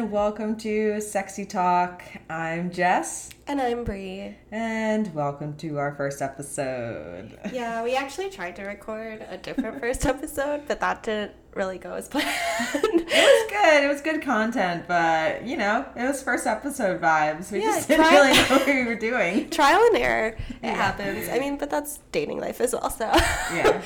and welcome to Sexy Talk. I'm Jess, And I'm Bri. And welcome to our first episode. Yeah, we actually tried to record a different first episode, but that didn't really go as planned. It was good. It was good content, but you know, it was first episode vibes. We Yeah, just didn't try- really know what we were doing. Trial and error. It Yeah. happens. I mean, but that's dating life as well, so Yeah.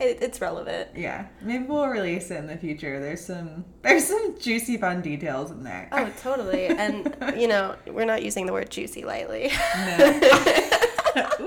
it, it's relevant. Yeah, maybe we'll release it in the future. There's some there's some juicy fun details in there. Oh, totally. And, you know, we're not using the word juicy lightly. No.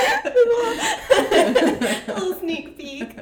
a little sneak peek.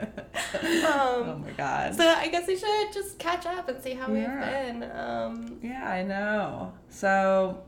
oh Um, my god. so I guess we should just catch up and see how we've been. Um, Yeah, I know. So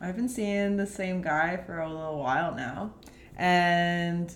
I've been seeing the same guy for a little while now. And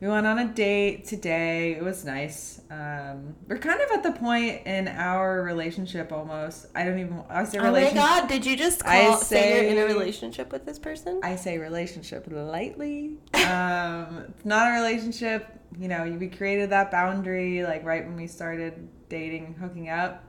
we went on a date today. It was nice. Um, we're kind of at the point in our relationship almost. I don't even I say relationship. oh my god, did you just call, say, you're in a relationship with this person? I say relationship lightly. Um, it's not a relationship. You know, we created that boundary like right when we started dating, hooking up.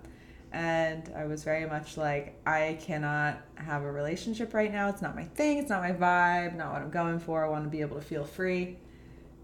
And I was very much like, I cannot have a relationship right now. It's not my thing. It's not my vibe. Not what I'm going for. I want to be able to feel free.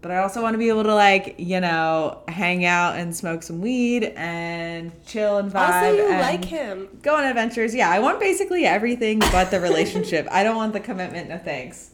But I also want to be able to like, you know, hang out and smoke some weed and chill and vibe. also, you like him. go on adventures. Yeah, I want basically everything but the relationship. I don't want the commitment. No thanks.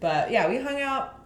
But yeah, we hung out.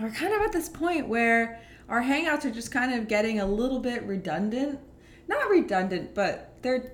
We're kind of at this point where our hangouts are just kind of getting a little bit redundant. Not redundant, but they're,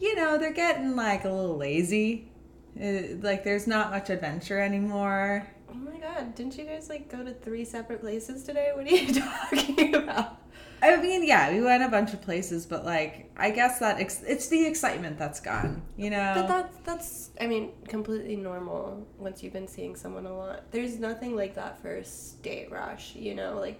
you know, they're getting like a little lazy. Uh, like there's not much adventure anymore. Oh my god, didn't you guys like go to three separate places today? What are you talking about? I mean, yeah, we went a bunch of places, but like, I guess that ex- it's the excitement that's gone. You know. But that's that's I mean completely normal once you've been seeing someone a lot. There's nothing like that first date rush, you know, like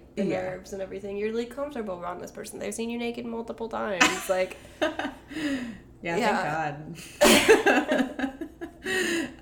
the Yeah. nerves and everything. You're like comfortable around this person. They've seen you naked multiple times. Like yeah, thank God.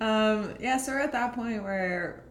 um, yeah, so we're at that point where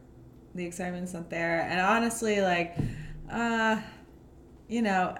the excitement's not there, and honestly, like, uh, you know,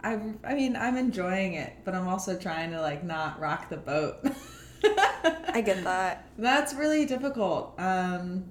I, I mean, I'm enjoying it, but I'm also trying to like not rock the boat. I get that. That's really difficult um,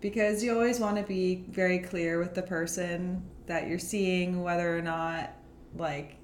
because you always want to be very clear with the person that you're seeing, whether or not, like,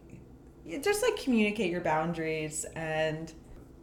you just like communicate your boundaries and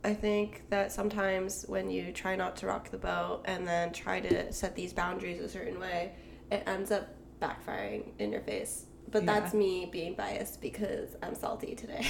I think that sometimes when you try not to rock the boat and then try to set these boundaries a certain way, it ends up backfiring in your face. But Yeah. that's me being biased because I'm salty today.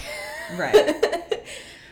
Right.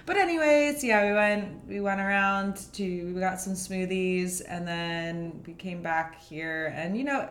But anyways, yeah, we went we went around to we got some smoothies and then we came back here and you know,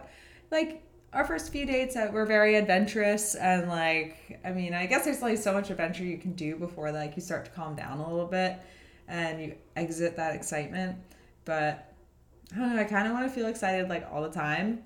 like our first few dates uh, were very adventurous and like I mean, I guess there's like so much adventure you can do before like you start to calm down a little bit and you exit that excitement. But I don't know, I kind of want to feel excited like all the time,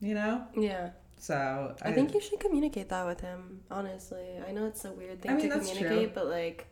you know? yeah. So I think you should communicate that with him, honestly. I know it's a weird thing I mean, to communicate, true. but like,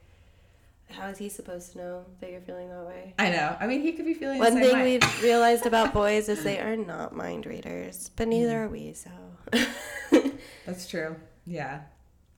how is he supposed to know that you're feeling that way? I know. I mean, he could be feeling One the same thing way. we've realized about boys is they are not mind readers, but neither are we, so. That's true. Yeah.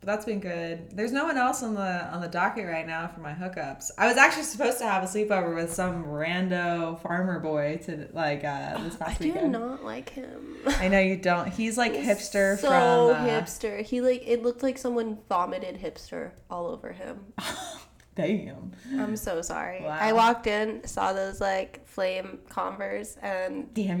But that's been good. There's no one else on the on the docket right now for my hookups. I was actually supposed to have a sleepover with some rando farmer boy to like uh this past I past do weekend. not like him. I know you don't. He's like He's hipster so from uh, hipster. He like it looked like someone vomited hipster all over him. Damn. I'm so sorry. Wow. I walked in, saw those like flame Converse, and Damn,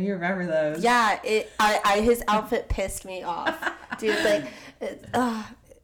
you remember those? yeah, it. I, I his outfit pissed me off, dude. Like, it, uh,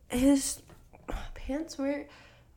his pants were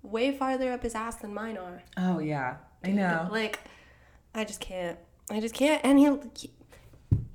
way farther up his ass than mine are. Oh yeah. I know. Like, I just can't. I just can't. And he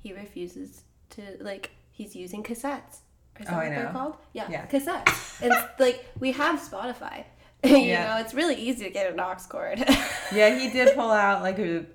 he, refuses to like. He's using cassettes. Is that Oh, I what they're know. called? Yeah, Yeah. cassettes. and like we have Spotify. you Yeah. know, it's really easy to get an aux cord. Yeah, he did pull out like a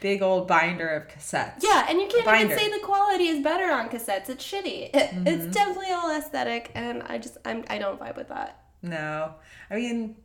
big old binder of cassettes. yeah, and you can't Binder. even say the quality is better on cassettes. It's shitty. It, Mm-hmm. It's definitely all aesthetic, and I just I'm I don't vibe with that. No, I mean,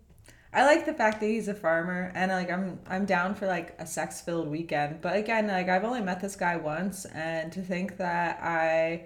I like the fact that he's a farmer, and like I'm I'm down for like a sex filled weekend. But again, like I've only met this guy once, and to think that I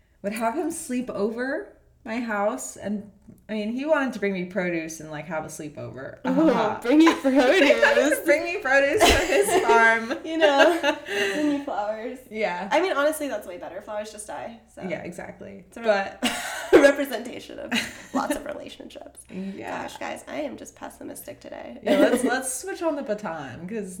would have him sleep over my house and I mean, he wanted to bring me produce and like have a sleepover. Oh, Uh-huh. bring you produce. bring me produce from his farm. you know, bring me flowers. Yeah. I mean, honestly, that's way better. Flowers just die. So. Yeah, exactly. It's a But representation of lots of relationships. yeah. Gosh, guys, I am just pessimistic today. Yeah, let's let's switch on the baton because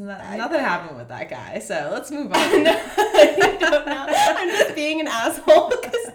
I- nothing happened with that guy. So let's move on. no, I don't know. I'm just being an asshole. 'cause-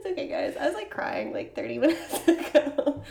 it's okay, guys. I was like crying like 30 minutes ago.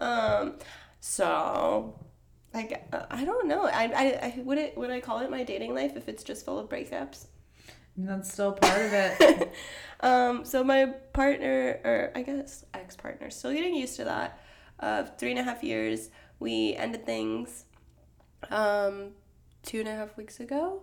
Um, so like I don't know. I, I, I would it would I call it my dating life if it's just full of breakups? And that's still part of it. um, so my partner, or I guess ex partner, still getting used to that. Of three and a half years, we ended things um, two and a half weeks ago.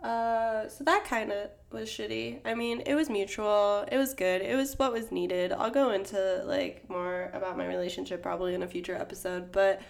Uh, so that kind of was shitty. I mean, it was mutual. It was good. It was what was needed. I'll go into like more about my relationship probably in a future episode, but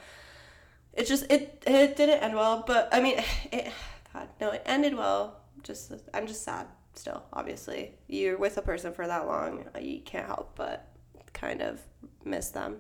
it just it it didn't end well. But I mean, it God no, it ended well. Just I'm just sad still. Obviously, you're with a person for that long, you can't help but kind of miss them.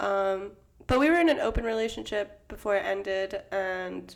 Um, but we were in an open relationship before it ended, and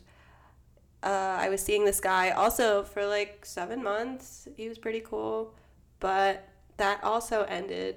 uh, I was seeing this guy also for like seven months. He was pretty cool, but that also ended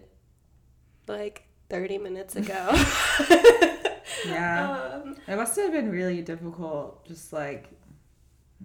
like 30 minutes ago. Yeah. Um, It must have been really difficult, just like,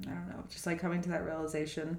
I don't know, just like coming to that realization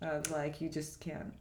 of like, you just can't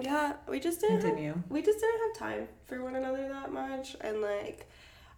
yeah, we just didn't have continue. we just didn't have time for one another that much and like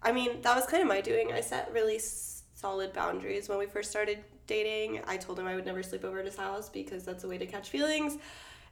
i mean that was kind of my doing i set really solid boundaries when we first started dating i told him i would never sleep over at his house because that's a way to catch feelings.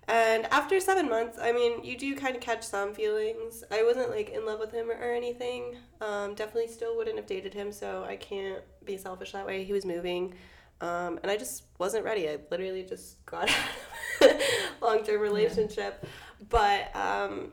And after seven months i mean you do kind of catch some feelings. I wasn't like in love with him or, or anything. Um, definitely still wouldn't have dated him so i can't be selfish that way. He was moving. Um, and i just wasn't ready. I literally just got out of a long-term relationship. But um,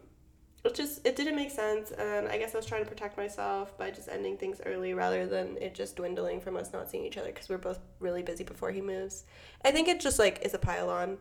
it just it didn't make sense and i guess i was trying to protect myself by just ending things early rather than it just dwindling from us not seeing each other because we're both really busy before he moves i think it just like is a pile on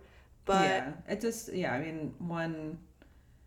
but yeah. It just, yeah, I mean, one.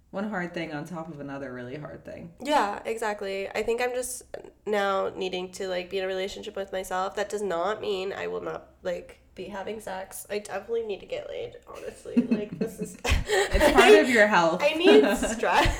One hard thing on top of another really hard thing. yeah exactly i think i'm just now needing to like be in a relationship with myself that does not mean i will not like be having sex i definitely need to get laid honestly like this is It's part of your health. I need stress.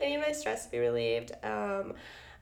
I need my stress to be relieved. Um,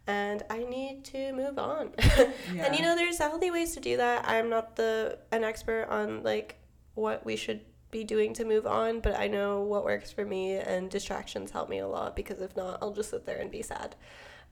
and I need to move on. Yeah. And you know, there's healthy ways to do that. I'm not the an expert on like what we should be doing to move on, but I know what works for me, and distractions help me a lot because if not, I'll just sit there and be sad.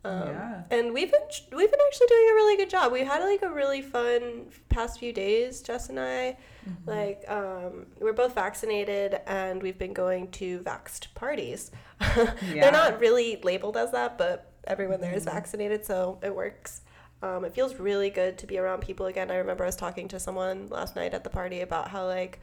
Um, Yeah. And we've been we've been actually doing a really good job. We had like a really fun past few days, Jess and I. Mm-hmm. Like um, we're both vaccinated, and we've been going to vaxxed parties. Yeah. They're not really labeled as that, but everyone there is Mm-hmm. vaccinated, so it works. Um, it feels really good to be around people again. I remember I was talking to someone last night at the party about how like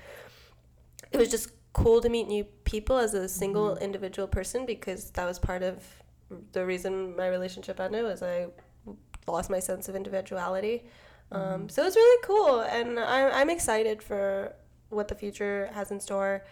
it was just cool to meet new people as a single Mm-hmm. individual person because that was part of the reason my relationship ended was I lost my sense of individuality. Mm-hmm. Um, so it's really cool, and I'm, I'm excited for what the future has in store.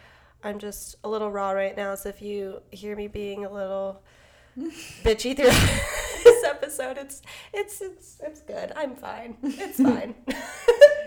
I'm just a little raw right now, so if you hear me being a little bitchy through this episode, it's it's it's it's good. I'm fine. It's fine.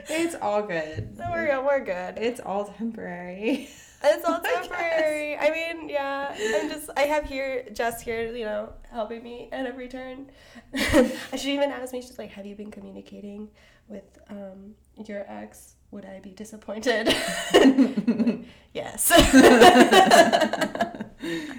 It's all good. we're we're good. It's all temporary. It's all temporary. I mean, yeah. I'm just I have here Jess here, you know, helping me at every turn. she even asked me, she's like, Have you been communicating with um your ex? Would I be disappointed? Like, yes.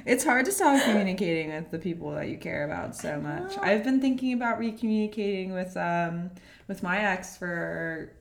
It's hard to stop communicating with the people that you care about so much. I've been thinking about recommunicating with um with my ex for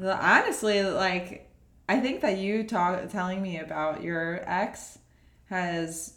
honestly like I think that you talk telling me about your ex has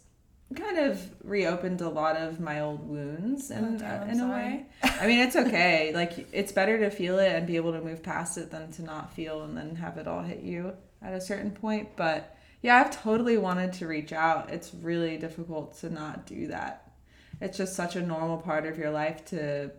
kind of reopened a lot of my old wounds in, Oh, uh, I'm in a way. I mean, it's okay. like it's better to feel it and be able to move past it than to not feel and then have it all hit you at a certain point, but yeah, I've totally wanted to reach out. It's really difficult to not do that. It's just such a normal part of your life to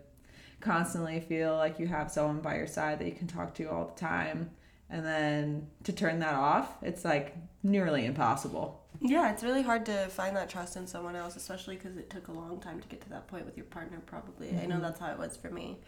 constantly feel like you have someone by your side that you can talk to all the time. And then to turn that off, it's like nearly impossible. Yeah, it's really hard to find that trust in someone else, especially because it took a long time to get to that point with your partner, probably. I know that's how it was for me.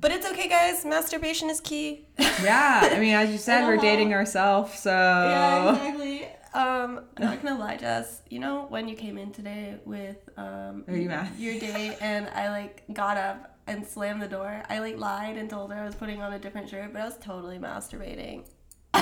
But it's okay, guys. Masturbation is key. Yeah, I mean, as you said, we're dating ourselves, so Yeah, exactly. Um, I'm not gonna lie, Jess. You know when you came in today with um you your date, and I like got up and slammed the door. I like lied and told her I was putting on a different shirt, but I was totally masturbating.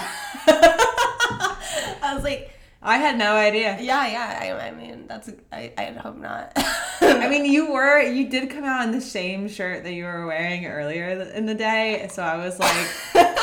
I was like, I had no idea. yeah, yeah. I, I mean, that's I, I hope not. I mean, you were you did come out in the same shirt that you were wearing earlier in the day, so I was like,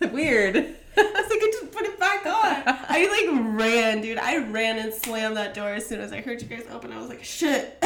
weird. I was like, I just put it back on. I like ran, dude. I ran and slammed that door as soon as I heard you guys open. I was like, shit.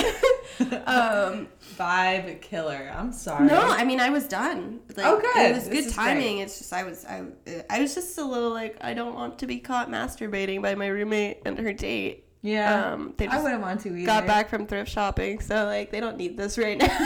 um, Vibe killer. I'm sorry. no, I mean, I was done. Like, Oh, good. It was This good timing. It's just I was I I was just a little like I don't want to be caught masturbating by my roommate and her date. Yeah. Um, they I just wouldn't want to either. got back from thrift shopping, so like they don't need this right now.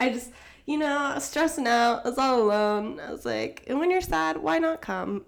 I just, you know, I was stressing out. I was all alone. I was like, and when you're sad, why not come?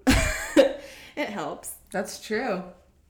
It helps. That's true.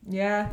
Yeah.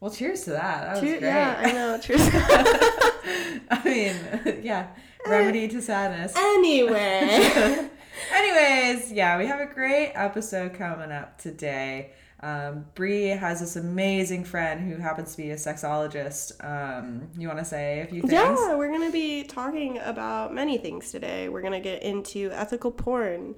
Well, cheers to that. That was Cheer- great. yeah, I know. Cheers. To that. I mean, yeah. Remedy to sadness. anyway. Anyways, yeah, we have a great episode coming up today. Um, Bri has this amazing friend who happens to be a sexologist. Um, you want to say a few things? Yeah, we're going to be talking about many things today. We're going to get into ethical porn,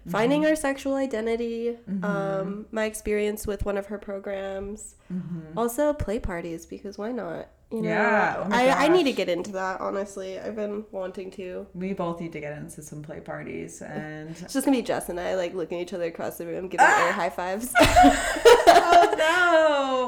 Mm-hmm. finding our sexual identity, mm-hmm. um, my experience with one of her programs, mm-hmm. also play parties, because why not? You know, Yeah, oh I, I need to get into that, honestly. I've been wanting to. We both need to get into some play parties and. It's just going to be Jess and I, like, looking at each other across the room, giving ah! air high fives. oh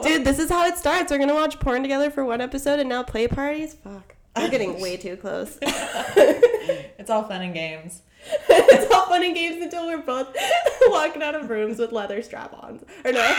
no! Dude, this is how it starts. We're going to watch porn together for one episode, and now play parties? Fuck. We're getting way too close. It's all fun and games. it's all fun and games until we're both walking out of rooms with leather strap-ons. Or no. I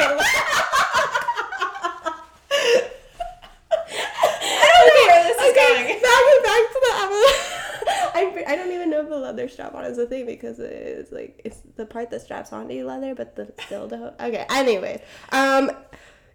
don't know where this is going. Back, back to the I, I don't even know if the leather strap-on is a thing because it's like it's the part that straps onto you leather, but the dildo. Okay. Anyway, um,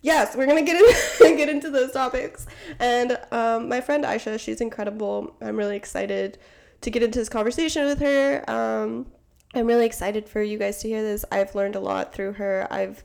yes, we're gonna get in, get into those topics. And um, my friend Ayesha, she's incredible. I'm really excited to get into this conversation with her. Um, I'm really excited for you guys to hear this. I've learned a lot through her. I've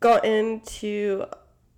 gotten to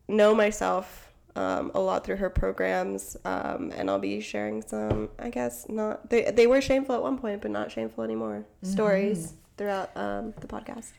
know myself um, a lot through her programs, um, and I'll be sharing some. I guess not. They they were shameful at one point, but not shameful anymore. Stories throughout um, the podcast.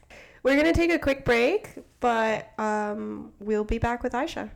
We're gonna take a quick break, but um, we'll be back with Ayesha.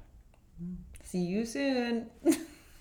See you soon.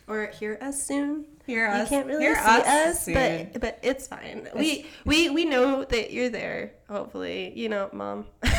Or hear us soon. Hear You us. can't really hear see us, us, but but it's fine. We we we know that you're there. Hopefully, you know, mom. All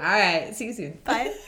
right. See you soon. Bye.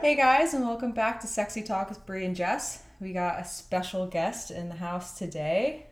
Hey guys, and welcome back to Sexy Talk with Bri and Jess. We got a special guest in the house today.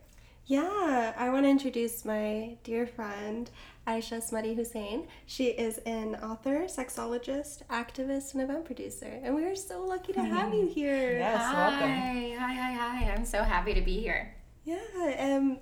Yeah, I want to introduce my dear friend Ayesha Smutty Hussain. She is an author, sexologist, activist, and event producer, and we are so lucky to have you here. Yes, welcome. Hi, hi, hi, hi. I'm so happy to be here. Yeah. Um.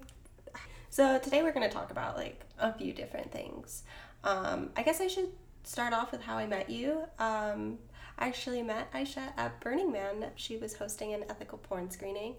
So today we're going to talk about like a few different things. Um, I guess I should start off with how I met you. Um, I actually met Ayesha at Burning Man. She was hosting an ethical porn screening.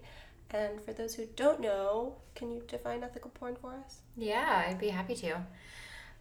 And for those who don't know, can you define ethical porn for us? Yeah, I'd be happy to.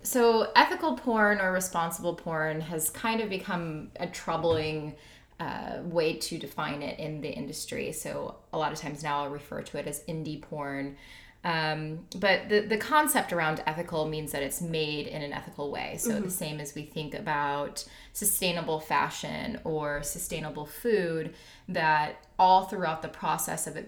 So, ethical porn or responsible porn has kind of become a troubling uh, way to define it in the industry. So, a lot of times now I'll refer to it as indie porn. Um, but the, the concept around ethical means that it's made in an ethical way. So, the same as we think about sustainable fashion or sustainable food, that all throughout the process of it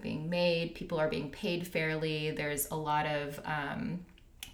being made, people are being paid fairly. There's a lot of um,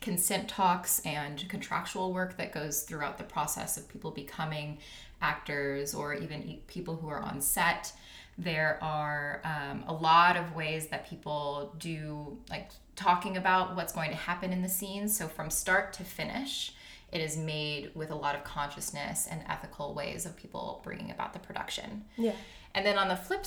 consent talks and contractual work that goes throughout the process of people becoming actors or even people who are on set. There are um, a lot of ways that people do, like talking about what's going to happen in the scenes. So, from start to finish, it is made with a lot of consciousness and ethical ways of people bringing about the production. Yeah. And then on the flip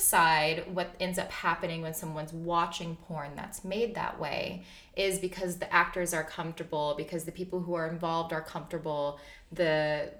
side, what ends up happening when someone's watching porn that's made that way is because the actors are comfortable, because the people who are involved are comfortable, the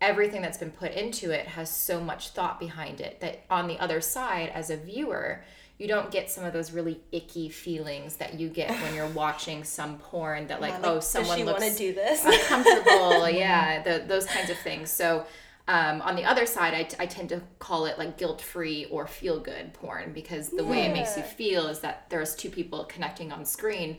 everything that's been put into it has so much thought behind it that on the other side as a viewer, you don't get some of those really icky feelings that you get when you're watching some porn that like, Yeah, oh someone she looks want to do this? uncomfortable. Yeah the, those kinds of things. So um, on the other side I, t- I tend to call it like guilt-free or feel-good porn because the way it makes you feel is that there's two people connecting on screen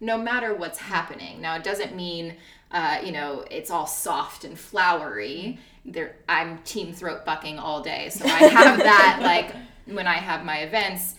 no matter what's happening. Now it doesn't mean uh, you know it's all soft and flowery. There i'm team throat bucking all day so i have that like when i have my events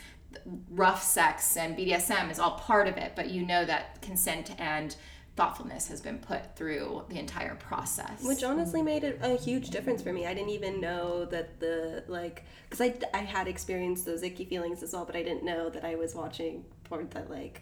rough sex and BDSM is all part of it, but you know that consent and thoughtfulness has been put through the entire process. Which honestly made it a huge difference for me. I didn't even know that the like because I, I had experienced those icky feelings as well, but I didn't know that I was watching porn that like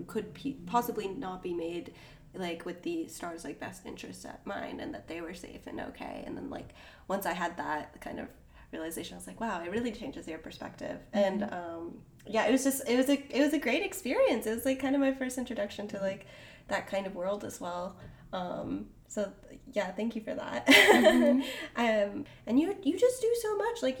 could pe- possibly not be made like with the stars like best interest at mind and that they were safe and okay. And then like once I had that kind of realization, I was like, wow, it really changes your perspective. And um, yeah, it was just it was a it was a great experience. It was like kind of my first introduction to like that kind of world as well. Um, so yeah, thank you for that. um, and you you just do so much. Like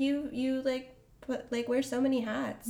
you you like put like wear so many hats.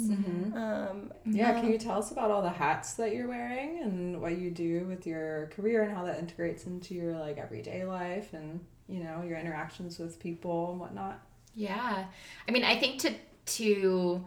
Um, Yeah, can you tell us about all the hats that you're wearing and what you do with your career and how that integrates into your like everyday life and you know your interactions with people and whatnot? Yeah. I mean, I think to to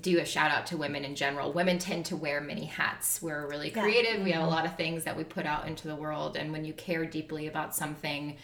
do a shout out to women in general. Women tend to wear many hats. We're really Yeah. creative. We have a mm-hmm. lot of things that we put out into the world and when you care deeply about something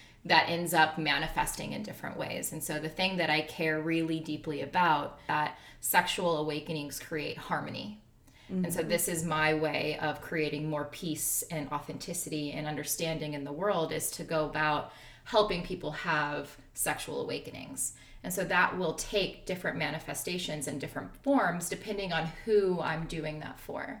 that ends up manifesting in different ways. And so the thing that I care really deeply about that sexual awakenings create harmony. And so mm-hmm. this is my way of creating more peace and authenticity and understanding in the world is to go about helping people have sexual awakenings. And so that will take different manifestations and different forms depending on who I'm doing that for.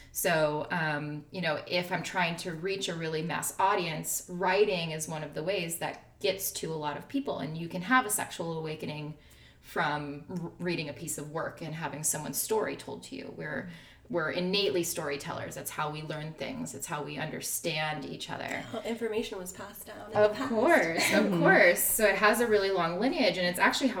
So, um, you know, if I'm trying to reach a really mass audience, writing is one of the ways that gets to a lot of people. And you can have a sexual awakening from reading a piece of work and having someone's story told to you. We're we're innately storytellers. That's how we learn things. It's how we understand each other. how information was passed down. In Of the past. course, of course. So it has a really long lineage, and it's actually how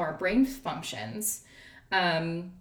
our brain functions. Um,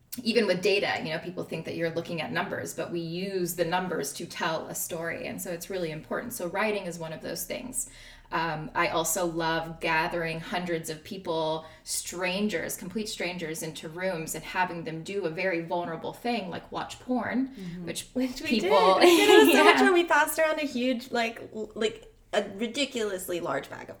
even with data, you know, people think that you're looking at numbers, but we use the numbers to tell a story, and so it's really important. So writing is one of those things. Um, I also love gathering hundreds of people, strangers, complete strangers, into rooms and having them do a very vulnerable thing like watch porn, which, Which we people did. We did it so much Yeah. where we passed around a huge like like a ridiculously large bag of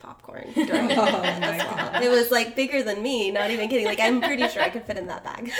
popcorn during it as well. It was like bigger than me, not even kidding. Like I'm pretty sure I could fit in that bag.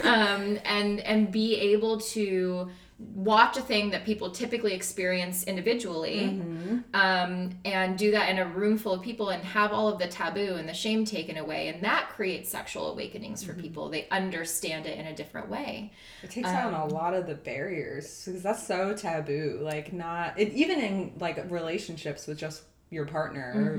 um, and and be able to watch a thing that people typically experience individually mm-hmm. um, and do that in a room full of people and have all of the taboo and the shame taken away and that creates sexual awakenings for mm-hmm. people they understand it in a different way It takes down a um, lot of the barriers because that's so taboo. Like not it, even in like relationships with just your partner or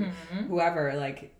mm-hmm. whoever. Like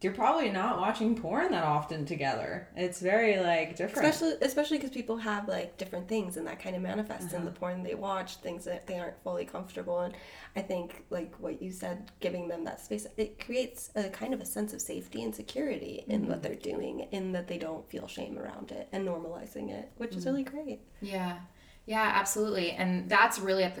you're probably not watching porn that often together. It's very like different. especially especially because people have like different things and that kind of manifests in the uh-huh. porn they watch things that they aren't fully comfortable and i think like what you said giving them that space it creates a kind of a sense of safety and security in what mm-hmm. they're doing in that they don't feel shame around it and normalizing it which is mm-hmm. really great Yeah, yeah, absolutely. And that's really at the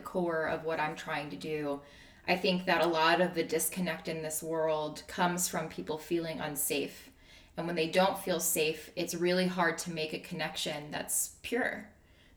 core of what I'm trying to do. I think that a lot of the disconnect in this world comes from people feeling unsafe. And when they don't feel safe, it's really hard to make a connection that's pure,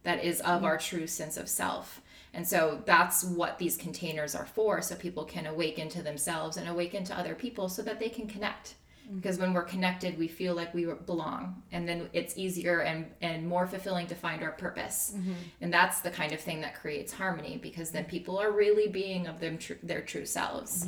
that is of mm-hmm. our true sense of self. And so that's what these containers are for, so people can awaken to themselves and awaken to other people so that they can connect because when we're connected we feel like we belong and then it's easier and and more fulfilling to find our purpose. And that's the kind of thing that creates harmony because then people are really being of them tr- their true selves.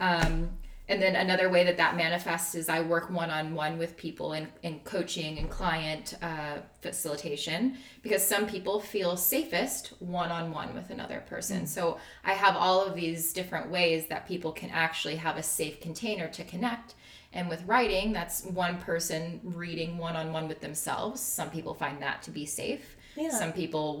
Um, and then another way that that manifests is I work one on one with people in, in coaching and client uh, facilitation because some people feel safest one on one with another person. So I have all of these different ways that people can actually have a safe container to connect. And with writing, that's one person reading one on one with themselves. Some people find that to be safe. Yeah. Some people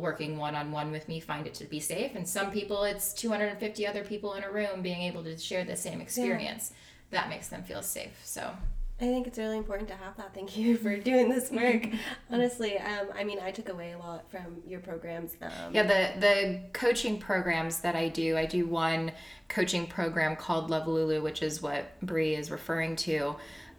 working one on one with me find it to be safe, and some people it's 250 other people in a room being able to share the same experience. That makes them feel safe. So, I think it's really important to have that. Thank you for doing this work. Honestly, um, I mean, I took away a lot from your programs. Um, yeah, the the coaching programs that I do, I do one coaching program called Love Lulu, which is what Bri is referring to.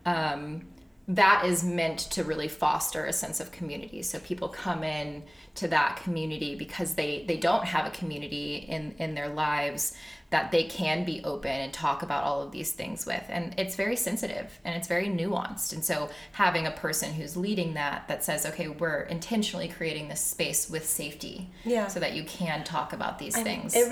Um, that is meant to really foster a sense of community so people come in to that community because they they don't have a community in in their lives that they can be open and talk about all of these things with and it's very sensitive and it's very nuanced and so having a person who's leading that that says okay we're intentionally creating this space with safety Yeah. so that you can talk about these I- things It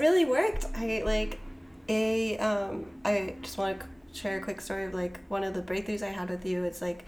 really worked. I like a um I just want to share a quick story of like one of the breakthroughs I had with you. It's like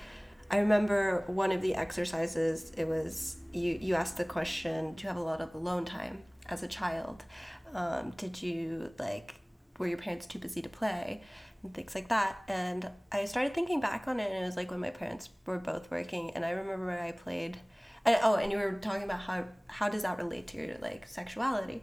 I remember one of the exercises it was you you asked the question, do you have a lot of alone time as a child? Um, did you like were your parents too busy to play? And things like that. And I started thinking back on it and it was like when my parents were both working and I remember I played and, oh, and you were talking about how how does that relate to your like sexuality?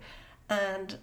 And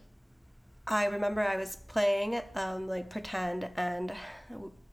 I remember I was playing um, like pretend and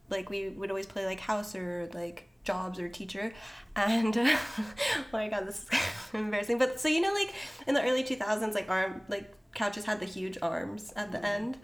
like we would always play like house or like jobs or teacher and oh my god this is embarrassing but so you know like in the early 2000s like arm like couches had the huge arms at the end.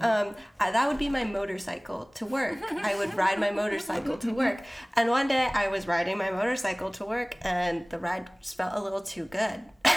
Um, I, that would be my motorcycle to work. I would ride my motorcycle to work. And one day i was riding my motorcycle to work and the ride felt a little too good.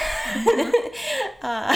Uh,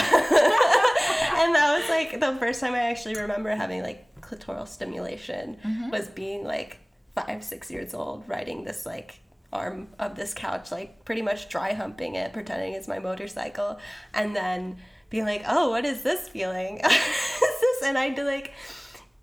and that was like the first time I actually remember having like clitoral stimulation was being like five, six years old, riding this like arm of this couch, like pretty much dry humping it, pretending it's my motorcycle, and then being like, oh, what is this feeling? is this? And I do like,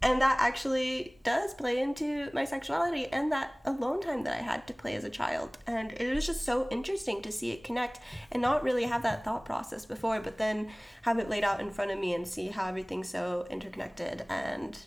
and that actually does play into my sexuality and that alone time that I had to play as a child. And it was just so interesting to see it connect and not really have that thought process before, but then have it laid out in front of me and see how everything's so interconnected and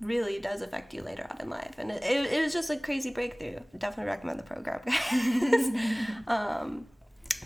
really does affect you later on in life. And it, it, it was just a crazy breakthrough. Definitely recommend the program, guys. um,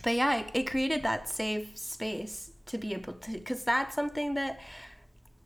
but yeah, it, it created that safe space to be able to, because that's something that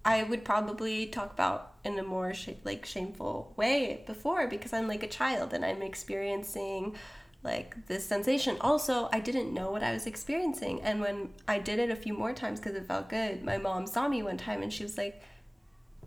I would probably talk about in a more sh- like shameful way before because I'm like a child and I'm experiencing like this sensation. Also, I didn't know what I was experiencing, and when I did it a few more times because it felt good, my mom saw me one time and she was like,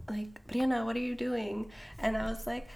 "Like Brianna, what are you doing?" And I was like.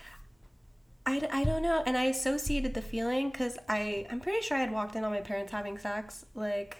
I, I don't know and i associated the feeling because i i'm pretty sure i had walked in on my parents having sex like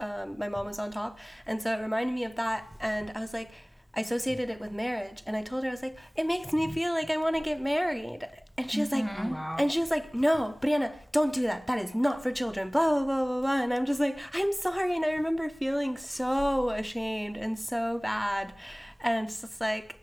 um, my mom was on top. And so it reminded me of that. And i was like i associated it with marriage. And i told her i was like it makes me feel like i want to get married. And she was like Wow. and she was like no brianna don't do that. That is not for children. Blah blah blah blah blah. And i'm just like i'm sorry. And i remember feeling so ashamed and so bad. And it's just like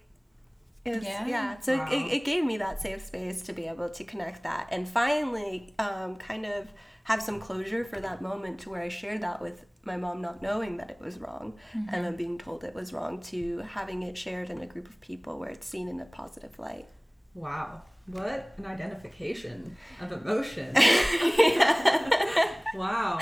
it was, yeah. Yeah. So Wow. it, it gave me that safe space to be able to connect that. And finally um, kind of have some closure for that moment to where I shared that with my mom not knowing that it was wrong and mm-hmm. then being told it was wrong to having it shared in a group of people where it's seen in a positive light. Wow. What an identification of emotion. wow.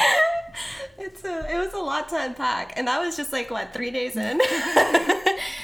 It's a, it was a lot to unpack and that was just like what three days in.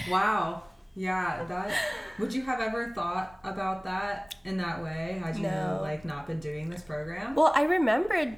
Wow. Yeah, that would you have ever thought about that in that way had you No. like not been doing this program? Well, I remembered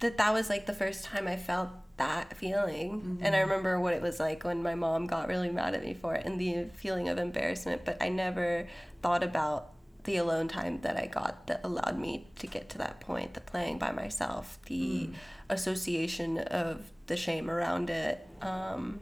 that that was like the first time I felt that feeling. And I remember what it was like when my mom got really mad at me for it and the feeling of embarrassment, but I never thought about the alone time that I got that allowed me to get to that point, the playing by myself, the association of the shame around it. Um,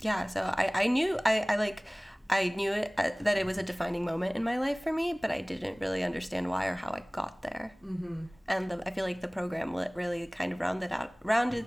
yeah, so I, I knew I, I like I knew it uh, that it was a defining moment in my life for me, but I didn't really understand why or how I got there. Mm-hmm. And the, I feel like the program really kind of rounded out rounded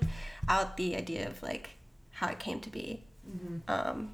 out the idea of like how it came to be. Um,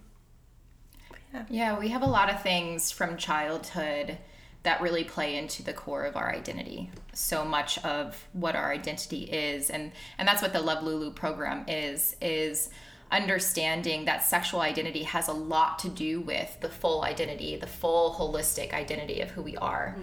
yeah. Yeah, we have a lot of things from childhood that really play into the core of our identity. So much of what our identity is and and that's what the Love Lulu program is is understanding that sexual identity has a lot to do with the full identity, the full holistic identity of who we are.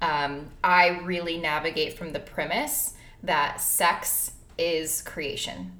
Um, I really navigate from the premise that sex is creation.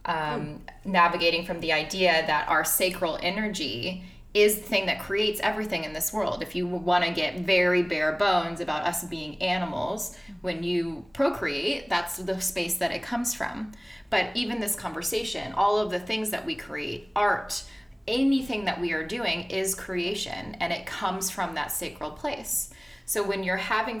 Um, Navigating from the idea that our sacral energy is the thing that creates everything in this world. If you want to get very bare bones about us being animals, when you procreate, that's the space that it comes from. But even this conversation, all of the things that we create, art, anything that we are doing is creation and it comes from that sacral place. So when you're having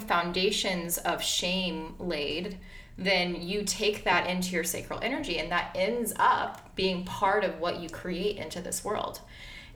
foundations of shame laid, then you take that into your sacral energy and that ends up being part of what you create into this world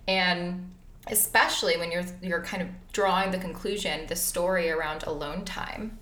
and especially when you're you're kind of drawing the conclusion the story around alone time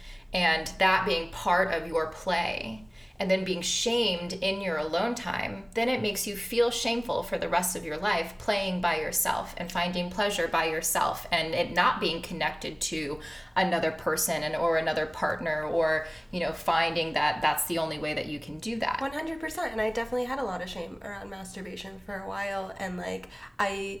and that being part of your play and then being shamed in your alone time then it makes you feel shameful for the rest of your life playing by yourself and finding pleasure by yourself and it not being connected to another person and or another partner or you know finding that that's the only way that you can do that. 100% and i definitely had a lot of shame around masturbation for a while and like i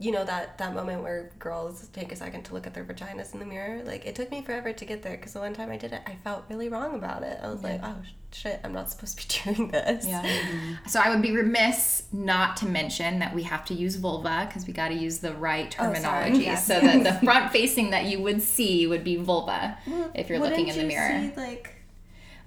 you know that that moment where girls take a second to look at their vaginas in the mirror like it took me forever to get there because the one time i did it i felt really wrong about it i was like oh shit i'm not supposed to be doing this Yeah. So I would be remiss not to mention that we have to use vulva because we got to use the right oh, sorry. terminology. Yes. So that the front facing that you would see would be vulva if you're looking Wouldn't in the mirror. see, like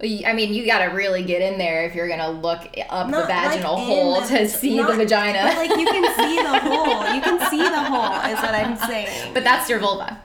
I mean, you got to really get in there if you're gonna look up Not, the vaginal like, hole the- to see not- the vagina. But like you can see the hole. You can see the hole is what I'm saying. but that's your vulva.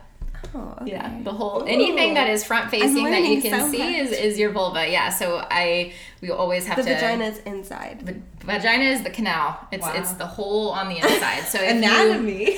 Oh, okay. Yeah, the whole anything that is front facing that you can so see is, is your vulva. Yeah, so I we always have The to. vagina is inside. The vagina is the canal. It's Wow. it's the hole on the inside. So if you, Anatomy.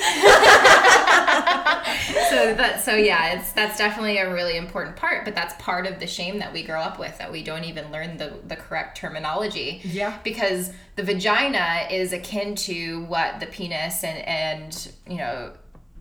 so that so yeah it's that's definitely a really important part but that's part of the shame that we grow up with that we don't even learn the the correct terminology Yeah. because the vagina is akin to what the penis and and you know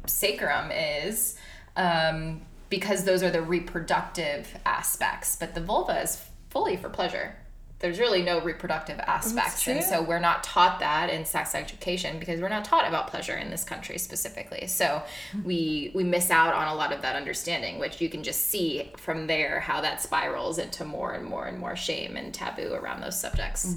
sacrum is um, because those are the reproductive aspects but the vulva is fully for pleasure. There's really no reproductive aspects and so we're not taught that in sex education because we're not taught about pleasure in this country specifically. So we we miss out on a lot of that understanding which you can just see from there how that spirals into more and more and more shame and taboo around those subjects.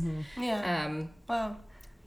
Yeah. um wow.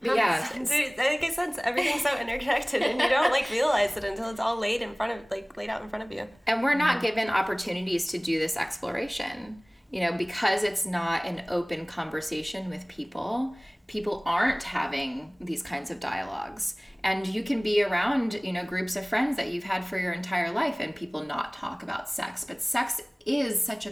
But yeah Dude, that makes sense. Everything's so interconnected, and you don't like realize it until it's all laid in front of, like, laid out in front of you. and we're not mm-hmm. given opportunities to do this exploration you know because it's not an open conversation with people people aren't having these kinds of dialogues and you can be around you know groups of friends that you've had for your entire life and people not talk about sex but sex is such a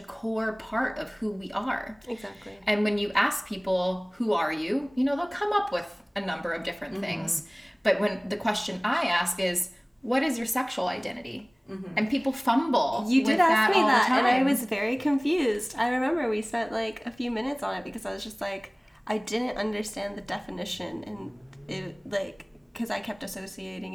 core part of who we are Exactly. and when you ask people, who are you? You know, they'll come up with a number of different mm-hmm. things. But when the question I ask is, what is your sexual identity? Mm-hmm. And people fumble. You with did ask me that, and I was very confused. I remember we spent like a few minutes on it because I was just like, I didn't understand the definition, and it like because I kept associating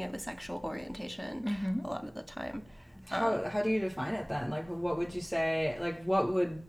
it with sexual orientation mm-hmm. a lot of the time. How, um, how do you define it then? Like, what would you say? Like, what would,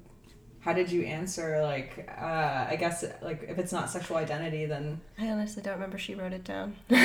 how did you answer? Like, uh, I guess, like, if it's not sexual identity, then. I honestly don't remember. She wrote it down. and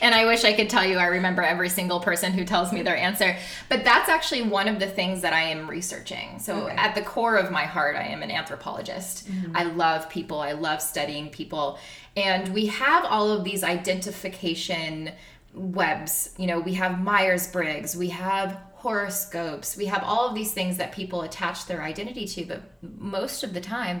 I wish I could tell you I remember every single person who tells me their answer. But that's actually one of the things that I am researching. So, Okay. at the core of my heart, I am an anthropologist. Mm-hmm. I love people, I love studying people. And we have all of these identification webs. You know, we have Myers Briggs, we have horoscopes, we have all of these things that people attach their identity to, but most of the time,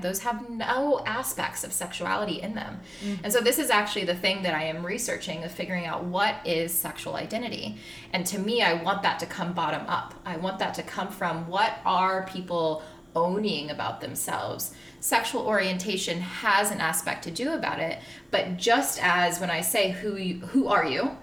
those have no aspects of sexuality in them. Mm-hmm. And so, this is actually the thing that I am researching of figuring out what is sexual identity. And to me, I want that to come bottom up. I want that to come from what are people owning about themselves. Sexual orientation has an aspect to do about it, but just as when I say who you, who are you,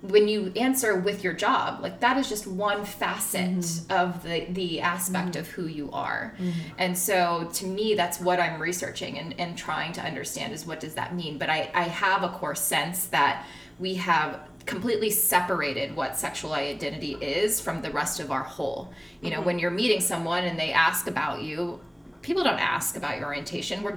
when you answer with your job like that is just one facet mm-hmm. of the the aspect mm-hmm. of who you are mm-hmm. and so to me that's what i'm researching and, and trying to understand is what does that mean but i i have a core sense that we have completely separated what sexual identity is from the rest of our whole you know mm-hmm. when you're meeting someone and they ask about you people don't ask about your orientation. We're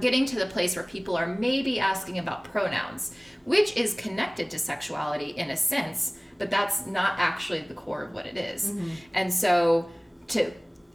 getting to the place where people are maybe asking about pronouns, which is connected to sexuality in a sense, but that's not actually the core of what it is. Mm-hmm. And so to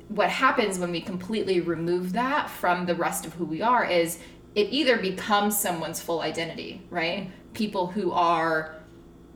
what happens when we completely remove that from the rest of who we are is it either becomes someone's full identity, right? People who are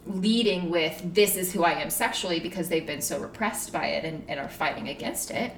leading with this is who I am sexually because they've been so repressed by it and, and are fighting against it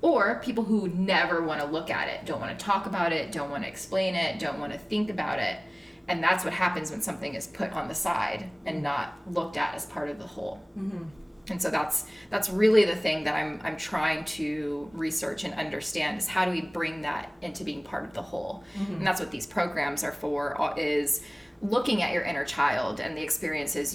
or people who never want to look at it, don't want to talk about it, don't want to explain it, don't want to think about it. And that's what happens when something is put on the side and not looked at as part of the whole. Mm-hmm. And so that's that's really the thing that I'm I'm trying to research and understand is how do we bring that into being part of the whole. Mm-hmm. And that's what these programs are for uh, is looking at your inner child and the experiences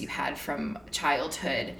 you had from childhood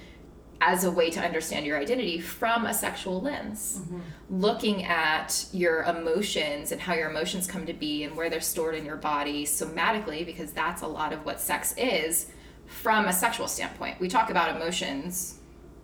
as a way to understand your identity from a sexual lens. Mm-hmm. Looking at your emotions and how your emotions come to be and where they're stored in your body somatically, because that's a lot of what sex is from a sexual standpoint. We talk about emotions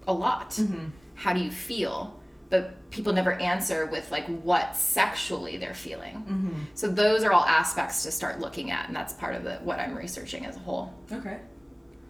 a lot. Mm-hmm. How do you feel? But people never answer with like what sexually they're feeling. Mm-hmm. So those are all aspects to start looking at, and that's part of the, what I'm researching as a whole. Okay.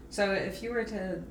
So if you were to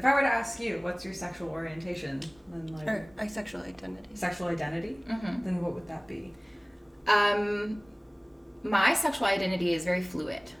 if I were to ask you, what's your sexual orientation? Then like or my sexual identity. Sexual identity. Mm-hmm. Then what would that be? Um, my sexual identity is very fluid.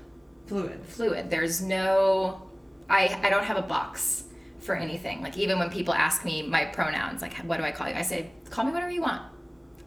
Fluid. Fluid. There's no. I I don't have a box for anything. Like even when people ask me my pronouns, like what do I call you? I say call me whatever you want.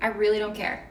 I really don't care.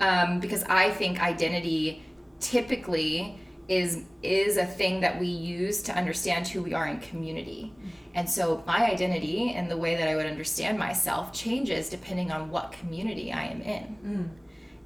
Um, because I think identity typically is is a thing that we use to understand who we are in community. And so my identity and the way that I would understand myself changes depending on what community I am in. Mm.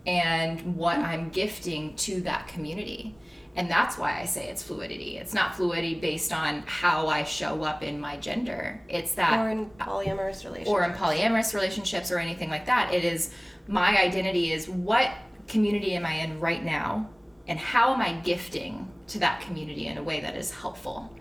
And what I'm gifting to that community. And that's why I say it's fluidity. It's not fluidity based on how I show up in my gender. It's that or in polyamorous relationships. Or in polyamorous relationships or anything like that. It is my identity is what community am I in right now? And how am I gifting to that community in a way that is helpful?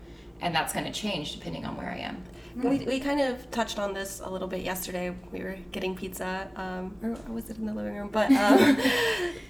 And that's going to change depending on where I am. We, we kind of touched on this a little bit yesterday. We were getting pizza, um, or was it in the living room? But um,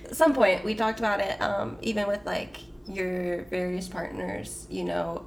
at some point we talked about it, um, even with like your various partners, you know,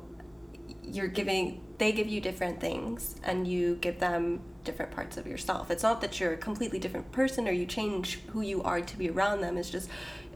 you're giving, they give you different things and you give them different parts of yourself. It's not that you're a completely different person or you change who you are to be around them. It's just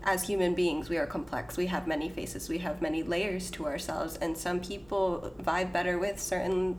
as human beings, we are complex. We have many faces, we have many layers to ourselves, and some people vibe better with certain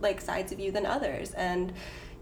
like sides of you than others. And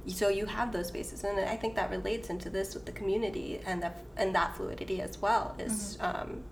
so you have those spaces, and I think that relates into this with the community and that and that fluidity as well. Is mm-hmm. um,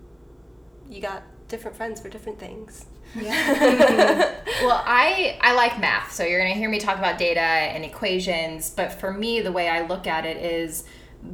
you got different friends for different things. Yeah. well, I I like math, so you're gonna hear me talk about data and equations. But for me, the way I look at it is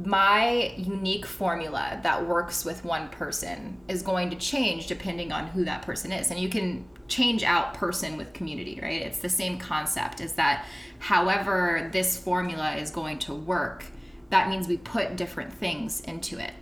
my unique formula that works with one person is going to change depending on who that person is. And you can change out person with community, right? It's the same concept is that however this formula is going to work, that means we put different things into it.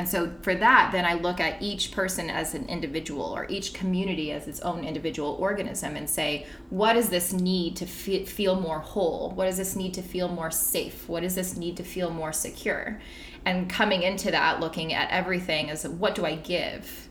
And so for that, then I look at each person as an individual or each community as its own individual organism and say, what does this need to fe- feel more whole? What does this need to feel more safe? What does this need to feel more secure? And coming into that, looking at everything as what do I give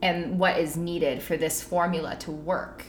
and what is needed for this formula to work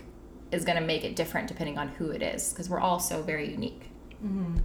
is going to make it different depending on who it is because we're all so very unique. Mm-hmm.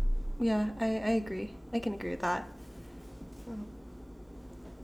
Yeah, I, I agree. I can agree with that.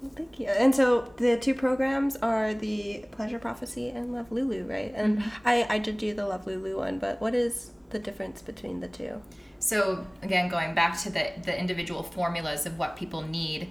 Well, thank you. And so the two programs are the Pleasure Prophecy and Love Lulu, right? And mm-hmm. I, I did do the Love Lulu one, but what is the difference between the two? So again, going back to the the individual formulas of what people need.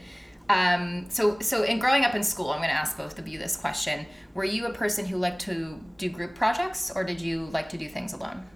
Um, so so in growing up in school, I'm going to ask both of you this question: Were you a person who liked to do group projects, or did you like to do things alone?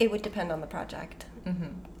It would depend on the project.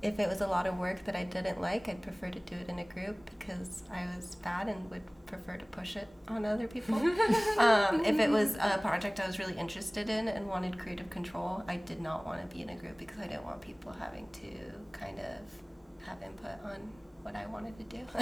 If it was a lot of work that I didn't like, I'd prefer to do it in a group because I was bad and would prefer to push it on other people. um, if it was a project I was really interested in and wanted creative control, I did not want to be in a group because I didn't want people having to kind of have input on what I wanted to do.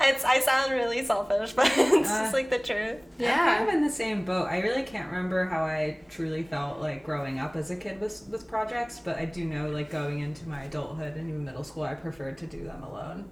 it's, I sound really selfish, but it's just like the truth. Yeah, I'm kind of in the same boat. I really can't remember how I truly felt like growing up as a kid with with projects, but I do know like going into my adulthood and even middle school, I preferred to do them alone.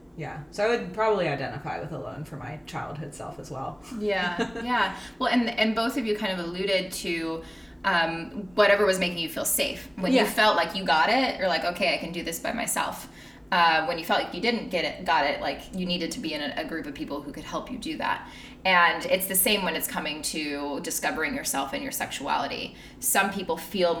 Yeah, so I would probably identify with alone for my childhood self as well. Yeah, yeah. Well, and and both of you kind of alluded to um, whatever was making you feel safe. When Yeah. you felt like you got it, you're like, okay, I can do this by myself. Uh, when you felt like you didn't get it, got it, like you needed to be in a, a group of people who could help you do that. And it's the same when it's coming to discovering yourself and your sexuality. Some people feel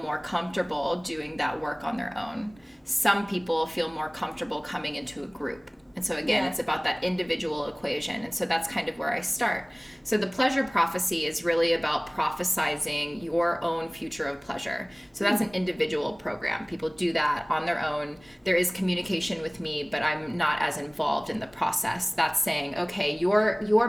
more comfortable doing that work on their own. Some people feel more comfortable coming into a group. And so again, Yeah. it's about that individual equation. And so that's kind of where I start. So the pleasure prophecy is really about prophesizing your own future of pleasure. So that's an individual program. People do that on their own. There is communication with me, but I'm not as involved in the process. That's saying, okay, your your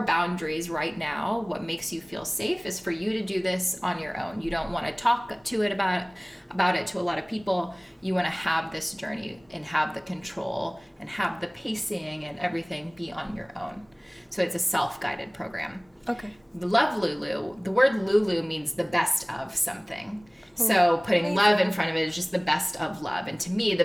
boundaries right now, what makes you feel safe is for you to do this on your own. You don't want to talk to it about about it to a lot of people. You want to have this journey and have the control and have the pacing and everything be on your own. So it's a self-guided program. Okay. The love Lulu, the word Lulu means the best of something. So oh, putting love in front of it is just the best of love. And to me, the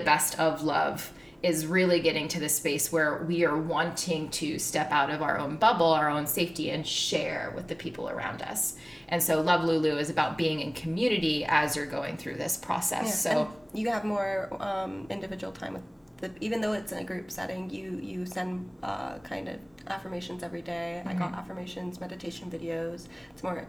best of love is really getting to the space where we are wanting to step out of our own bubble, our own safety, and share with the people around us. And so, Love Lulu is about being in community as you're going through this process. So, And you have more um, individual time with the, even though it's in a group setting, you you send uh, kind of affirmations every day. I Mm-hmm. got affirmations, meditation videos. It's more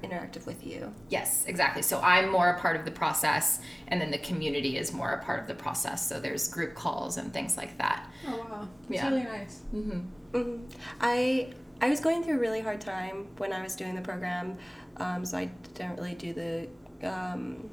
interactive with you. Yes, exactly. So I'm more a part of the process, and then the community is more a part of the process. So there's group calls and things like that. Oh wow, It's Yeah. really nice. hmm I I was going through a really hard time when I was doing the program, um, so I didn't really do the um,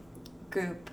group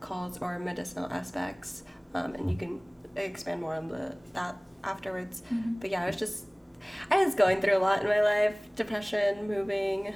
calls or medicinal aspects, um, and you can expand more on the that afterwards. But yeah, I was just I was going through a lot in my life: depression, moving,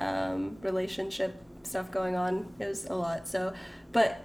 um, relationship stuff going on. It was a lot. So, but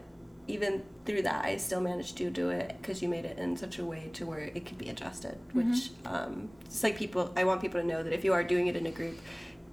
even through that, I still managed to do it because you made it in such a way to where it could be adjusted. Which, um, it's like people. I want people to know that if you are doing it in a group,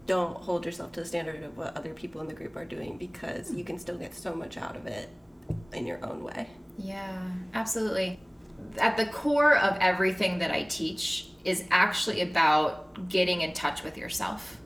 don't hold yourself to the standard of what other people in the group are doing because you can still get so much out of it in your own way. Yeah, absolutely. At the core of everything that I teach is actually about getting in touch with yourself.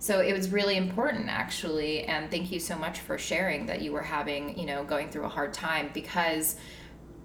So it was really important actually and thank you so much for sharing that you were having, you know, going through a hard time because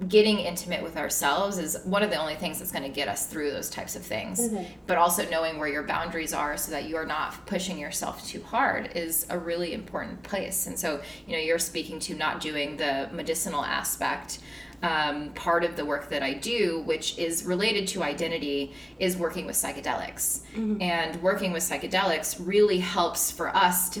getting intimate with ourselves is one of the only things that's going to get us through those types of things. Mm-hmm. But also knowing where your boundaries are so that you're not pushing yourself too hard is a really important place. And so, you know, you're speaking to not doing the medicinal aspect. Um, part of the work that I do, which is related to identity, is working with psychedelics. And working with psychedelics really helps for us to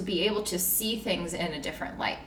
be able to see things in a different light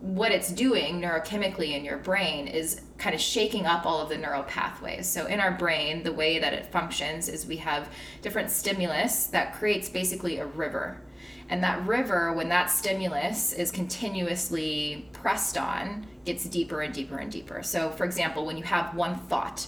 what it's doing neurochemically in your brain is kind of shaking up all of the neural pathways. So, in our brain, the way that it functions is we have different stimulus that creates basically a river. And that river, when that stimulus is continuously pressed on, gets deeper and deeper and deeper. So, for example, when you have one thought,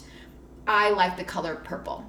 I like the color purple.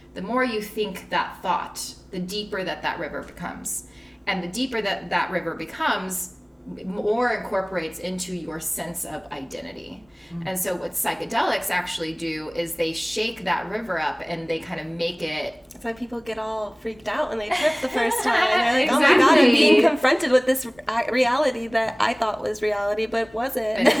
The more you think that thought, the deeper that that river becomes. And the deeper that that river becomes, more incorporates into your sense of identity. Mm-hmm. And so, what psychedelics actually do is they shake that river up and they kind of make it That's why people get all freaked out when they trip the first time. And they're like, oh my god, I'm being confronted with this reality that I thought was reality, but wasn't. But it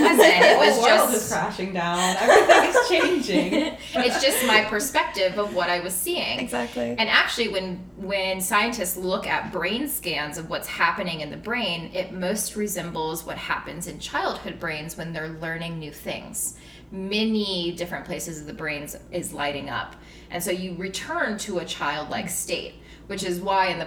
wasn't. It was the world just- is crashing down. Everything is changing. it's just my perspective of what I was seeing. Exactly. And actually when when scientists look at brain scans of what's happening in the brain, it most resembles what happens in childhood brains when they're learning new things. Many different places of the brains is lighting up. And so you return to a childlike state which is why in the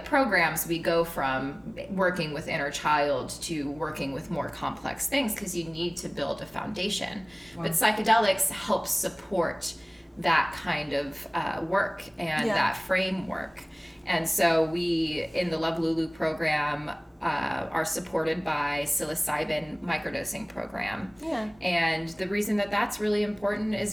programs we go from working with inner child to working with more complex things because you need to build a foundation. But psychedelics help support that kind of uh, work and Yeah. that framework. And so we, in the Love Lulu program, uh, are supported by psilocybin microdosing program. Yeah. And the reason that that's really important is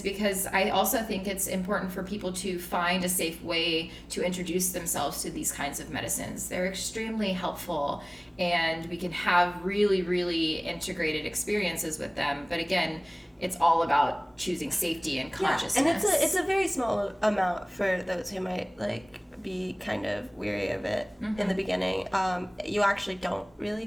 because I also think it's important for people to find a safe way to introduce themselves to these kinds of medicines. They're extremely helpful and we can have really, really integrated experiences with them. But again, it's all about choosing safety and consciousness. Yeah, and it's a it's a very small amount for those who might like be kind of weary of it in Mm-hmm. the beginning. Um, you actually don't really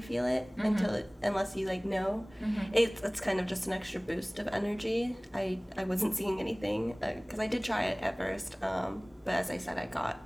feel it Mm-hmm. until it, unless you like know. It's it's kind of just an extra boost of energy. I I wasn't seeing anything because I did try it at first, um, but as I said, I got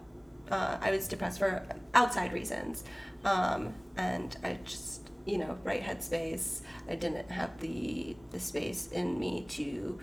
uh, I was depressed for outside reasons, um, and I just you know right headspace. I didn't have the the space in me to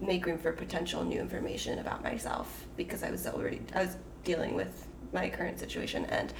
make room for potential new information about myself because I was already I was dealing with my current situation and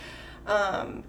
um,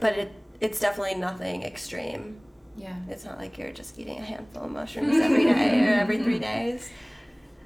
but it it's definitely nothing extreme. yeah. It's not like you're just eating a handful of mushrooms every day or every three days.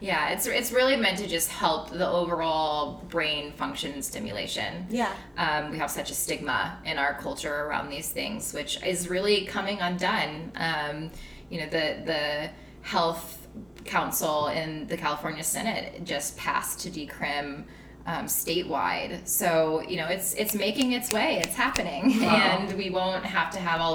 Yeah, it's it's really meant to just help the overall brain function stimulation. Yeah. Um, we have such a stigma in our culture around these things, which is really coming undone. Um, you know, the the health council in the California Senate just passed to decrim um, statewide. So you know, it's it's making its way. It's happening, and we won't have to have all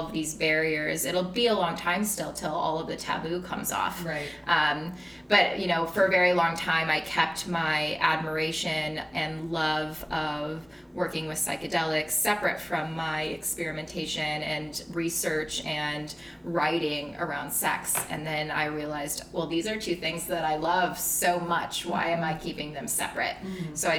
of these barriers. It'll be a long time still till all of the taboo comes off. Right. Um, but you know, for a very long time, I kept my admiration and love of working with psychedelics separate from my experimentation and research and writing around sex. And then I realized, well, these are two things that I love so much. Why am I keeping them separate? So I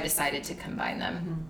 decided to combine them.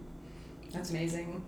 That's amazing.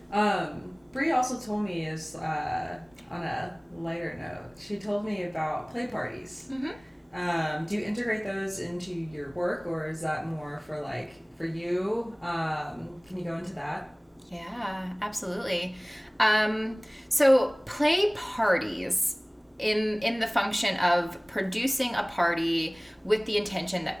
Um, Bri also told me is uh, on a lighter note. She told me about play parties. Mhm. Um, do you integrate those into your work, or is that more for like for you? Um, can you go into that? Yeah, absolutely. Um, so play parties in in the function of producing a party with the intention that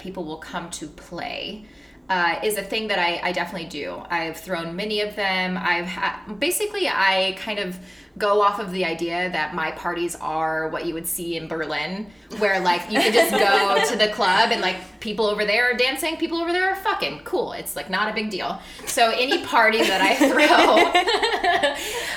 people will come to play. Uh, is a thing that I, I definitely do. I've thrown many of them. I've had basically I kind of go off of the idea that my parties are what you would see in Berlin, where like you can just go to the club and like people over there are dancing, people over there are fucking cool. It's like not a big deal. So any party that I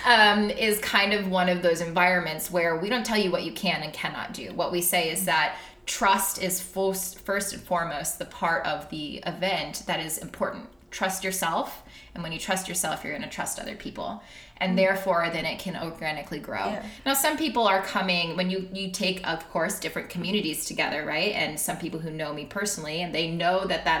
throw um, is kind of one of those environments where we don't tell you what you can and cannot do. What we say is that trust is first, first and foremost the part of the event that is important. Trust yourself, and when you trust yourself, you're going to trust other people, and mm. therefore, then it can organically grow. Yeah. Now, some people are coming when you you take, of course, different communities together, right? And some people who know me personally, and they know that that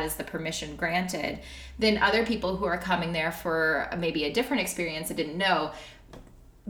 is the permission granted. Then other people who are coming there for maybe a different experience that didn't know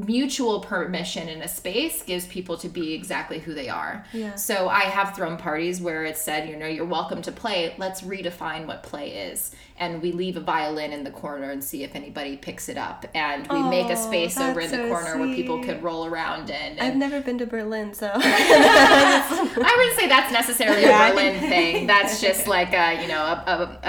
mutual permission in a space gives people to be exactly who they are. Yeah. So I have thrown parties where it said, you know, you're welcome to play. Let's redefine what play is. And we leave a violin in the corner and see if anybody picks it up. And we make a Oh, space over in the so corner where people sweet. could roll around in. I've never been to Berlin, so I wouldn't say that's necessarily Yeah. a Berlin thing. That's just like a, you know, a, a, a,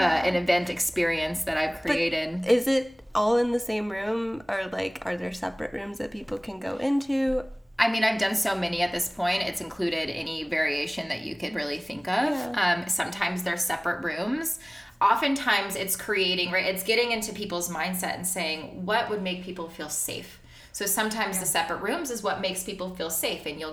an event experience that I've created. is it all in the same room or like are there separate rooms that people can go into? I mean, I've done so many at this point. It's included any variation that you could really think of. Yeah. Um, sometimes they're separate rooms. Oftentimes, it's creating, right? It's getting into people's mindset and saying, what would make people feel safe? So sometimes the separate rooms is what makes people feel safe, and you'll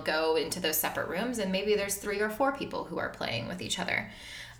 go into those separate rooms, and maybe there's three or four people who are playing with each other.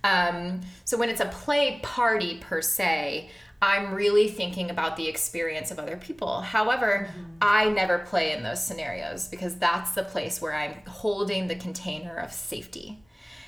Um, so when it's a play party per se, I'm really thinking about the experience of other people. However, mm-hmm. I never play in those scenarios because that's the place where I'm holding the container of safety.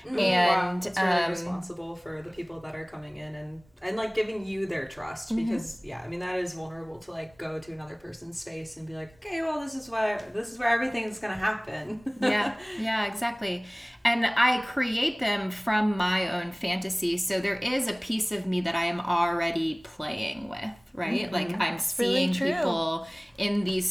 And wow, it's really um, responsible for the people that are coming in and and like giving you their trust Mm-hmm. because yeah, I mean that is vulnerable to like go to another person's space and be like, okay, well this is why this is where everything's gonna happen. yeah, yeah, exactly. And I create them from my own fantasy. So there is a piece of me that I am already playing with, right? Like I'm really seeing true. people in these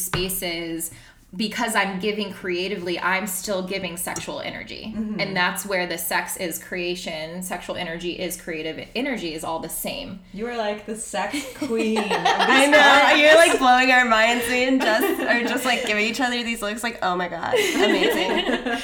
spaces because I'm giving creatively, I'm still giving sexual energy. Mm-hmm. And that's where the sex is creation, sexual energy is creative energy is all the same. you are like the sex queen. I know you're like blowing our minds. Me and Jess are just like giving each other these looks, like, "Oh my god, amazing!"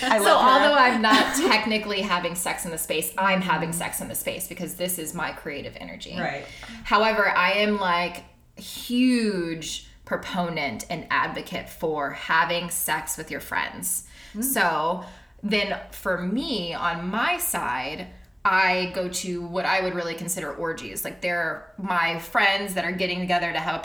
I So love her. although I'm not technically having sex in the space, I'm having sex in the space because this is my creative energy. right. However, I am like huge proponent and advocate for having sex with your friends. Hmm. So then for me on my side, I go to what I would really consider orgies. Like they're my friends that are getting together to have a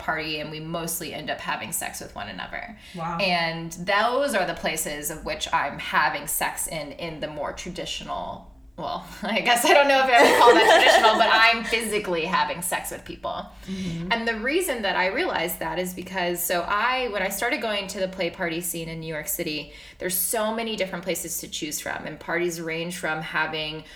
party and we mostly end up having sex with one another. Wow. And those are the places of which I'm having sex in in the more traditional well, I guess I don't know if I would call that traditional, but I'm physically having sex with people. Mm-hmm. And the reason that I realized that is because so I when I started going to the play party scene in New York City, there's so many different places to choose from and parties range from having,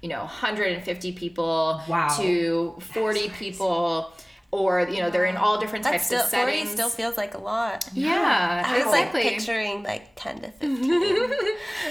you know, 150 people Wow. to 40 people or you know, they're in all different That types still of forty settings. still feels like a lot. yeah, I was exactly. like picturing like ten to fifteen.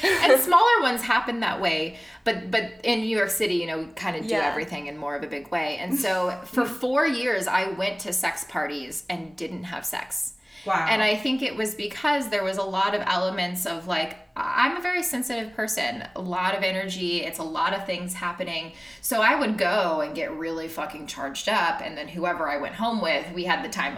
and smaller ones happen that way but but in new york city you know we kind of do Yeah. everything in more of a big way and so for four years i went to sex parties and didn't have sex Wow. and i think it was because there was a lot of elements of like i'm a very sensitive person a lot of energy it's a lot of things happening so i would go and get really fucking charged up and then whoever i went home with we had the time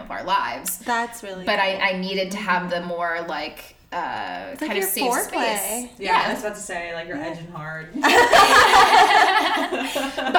of our lives That's really. but I, I needed to have the more like uh, like kind of your safe foreplay. space. yeah, I was about to say like you're edging hard. but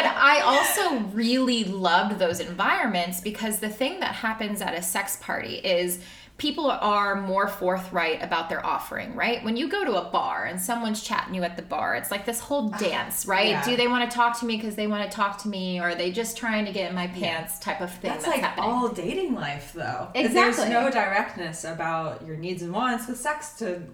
I also really loved those environments because the thing that happens at a sex party is people are more forthright about their offering, right? When you go to a bar and someone's chatting you at the bar, it's like this whole ah, dance, right? yeah. Do they want to talk to me because they want to talk to me, or are they just trying to get in my pants type of thing That's, that's, like happening? all dating life, though. Exactly. There's no directness about your needs and wants with sex. To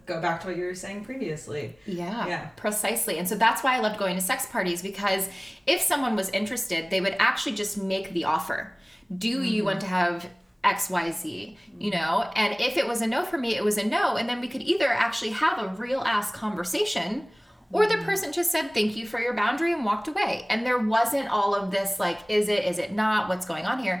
go back to what you were saying previously. Yeah, Yeah. precisely. And so that's why I loved going to sex parties because if someone was interested, they would actually just make the offer. Do you mm-hmm. want to have XYZ? You mm-hmm. know? And if it was a no for me, it was a no. And then we could either actually have a real ass conversation or the mm-hmm. person just said thank you for your boundary and walked away and there wasn't all of this like is it is it not what's going on here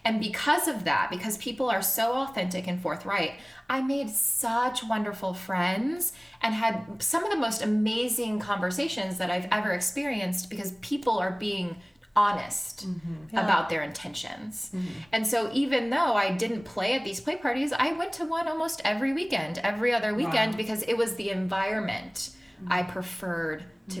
and because of that because people are so authentic and forthright i made such wonderful friends and had some of the most amazing conversations that i've ever experienced because people are being honest mm-hmm. about their intentions. Mm-hmm. And so even though I didn't play at these play parties, I went to one almost every weekend, every other weekend Wow. because it was the environment I mm-hmm. preferred to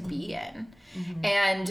be in. And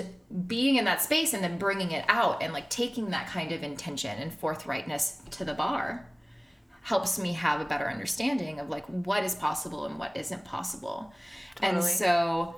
being in that space and then bringing it out and like taking that kind of intention and forthrightness to the bar helps me have a better understanding of like what is possible and what isn't possible. And so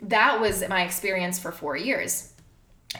that was my experience for 4 years.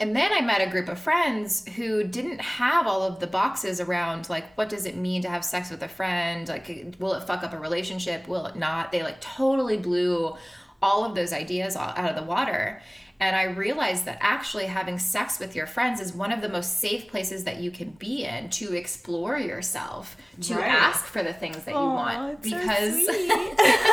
And then I met a group of friends who didn't have all of the boxes around like what does it mean to have sex with a friend? Like will it fuck up a relationship? Will it not? They like totally blew all of those ideas out of the water. And I realized that actually having sex with your friends is one of the most safe places that you can be in to explore yourself, to Right. ask for the things that you want. so Because sweet.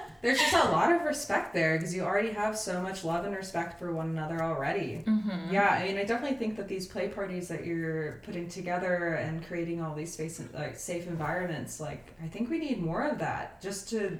There's just a lot of respect there because you already have so much love and respect for one another already. Mm-hmm. Yeah, I mean, I definitely think that these play parties that you're putting together and creating all these space like safe environments, like I think we need more of that just to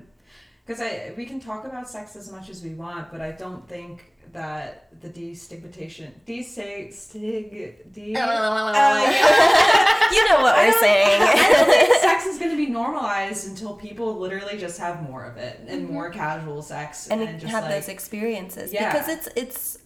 because I we can talk about sex as much as we want, but I don't think that the destigmatization, destig, stig, de, uh, you know what we're saying. I don't think sex is going to be normalized until people literally just have more of it and mm-hmm. more casual sex and, and, just have like, those experiences. Yeah. because it's it's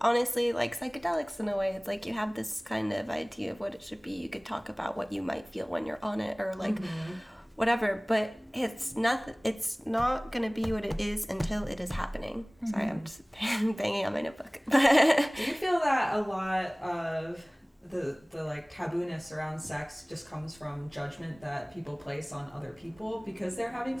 honestly like psychedelics in a way it's like you have this kind of idea of what it should be. You could talk about what you might feel when you're on it or like mm-hmm. Whatever. But it's not. It's not gonna be what it is until it is happening. Sorry, I'm mm-hmm. just banging on my notebook. Do you feel that a lot of the the like tabooness around sex just comes from judgment that people place on other people because they're having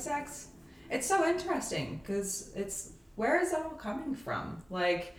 sex? It's so interesting because it's where is that all coming from? Like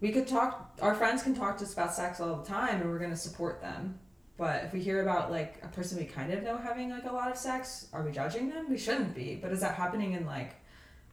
we could talk our friends can talk to us about sex all the time and we're going to support them. But if we hear about like a person we kind of know having like a lot of sex, are we judging them? We shouldn't be. But is that happening in like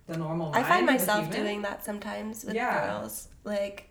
the normal I find mind of a myself doing that sometimes with Yeah. girls, like,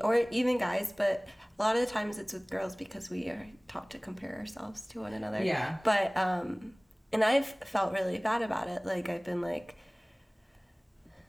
or even guys. But a lot of the times it's with girls because we are taught to compare ourselves to one another. Yeah. But um, and I've felt really bad about it. Like I've been like,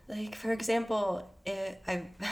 like for example, it, I,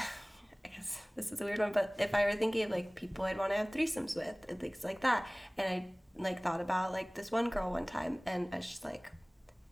This is a weird one, but if I were thinking of like people I'd want to have threesomes with and things like that, and I like thought about like this one girl one time, and I was just like,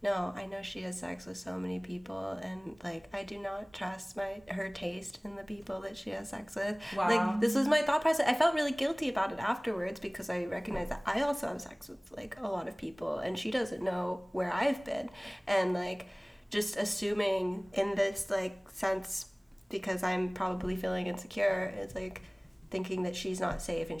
no, I know she has sex with so many people, and like I do not trust my her taste in the people that she has sex with. Wow. Like this was my thought process. I felt really guilty about it afterwards because I recognize that I also have sex with like a lot of people, and she doesn't know where I've been, and like just assuming in this like sense because I'm probably feeling insecure. It's like thinking that she's not safe and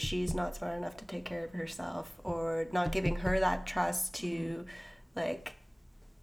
she's not smart enough to take care of herself or not giving her that trust to mm-hmm. like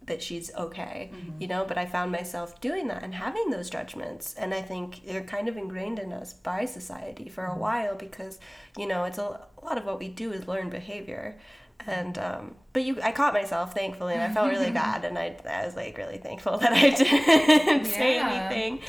that she's okay mm-hmm. you know? But i found myself doing that and having those judgments and i think they're kind of ingrained in us by society for a mm-hmm. while because you know it's a, a lot of what we do is learned behavior. And um, but you i caught myself thankfully and i felt really bad and I, I was like really thankful that i didn't say anything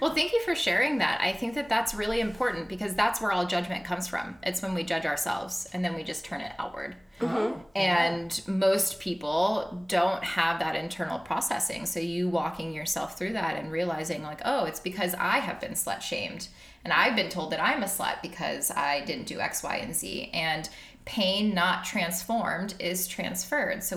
Well, thank you for sharing that. I think that that's really important because that's where all judgment comes from. It's when we judge ourselves and then we just turn it outward. Mm-hmm. And most people don't have that internal processing. So you walking yourself through that and realizing, like, oh, it's because I have been slut shamed. And I've been told that I'm a slut because I didn't do X, Y, and Z. And pain not transformed is transferred. So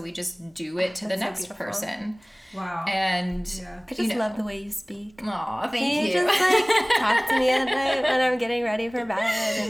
we just do it to the That's so next beautiful. person. Wow. And Yeah. i just you know, love the way you speak Aw, thank Can you, you. just like talk to me at night when I'm getting ready for bed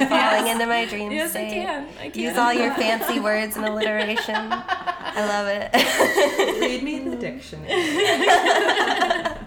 and falling into my dream Yes, I can. I can. Use all your fancy words and alliteration. I love it. Read me in the dictionary.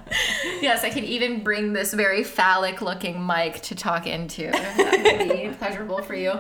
Yes, I can even bring this very phallic looking mic to talk into. That would be pleasurable for you.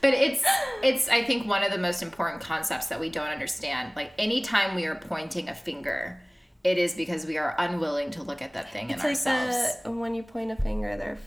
But it's it's I think one of the most important concepts that we don't understand. Like anytime we are pointing a finger, it is because we are unwilling to look at that thing in like ourselves. the when you point a finger, they're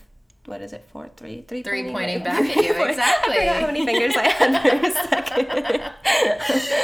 what is it? Four, three, three, Three pointing back at you, exactly. I forgot how many fingers I had for a second.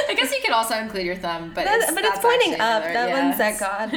I guess you could also include your thumb, but That- it's, but it's pointing up. another- That yes. one's at God.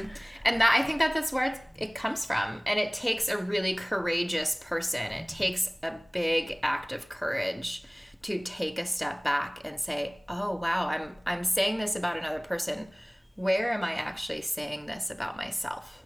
um, and that I think that that's where it's, it comes from, and it takes a really courageous person. It takes a big act of courage to take a step back and say, "Oh wow, I'm I'm saying this about another person. Where am I actually saying this about myself?"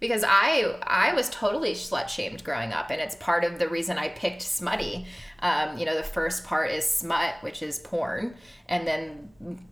because I I was totally slut shamed growing up, and it's part of the reason I picked smutty. Um, you know, the first part is smut, which is porn, and then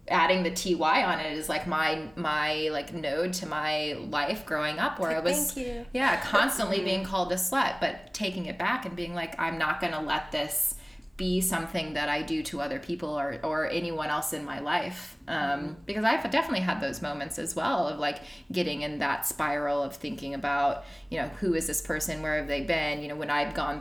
adding the ty on it is like my my like node to my life growing up, where I was Thank you. yeah constantly being called a slut, but taking it back and being like I'm not gonna let this be something that I do to other people or, or anyone else in my life. Um, because I've definitely had those moments as well of like getting in that spiral of thinking about, you know, who is this person? Where have they been? You know, when I've gone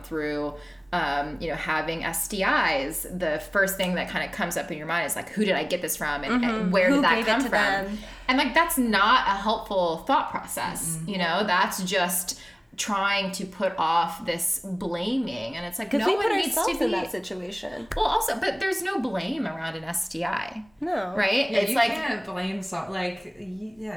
through, um, you know, having STIs, the first thing that kind of comes up in your mind is like, who did I get this from? And, and where Who did that come from? them? And like, that's not a helpful thought process. You know, that's just trying to put off this blaming and it's like no we one put needs ourselves to be in that situation. well, also, but there's no blame around an STI, No. right? Yeah, it's you like, can't blame some like yeah.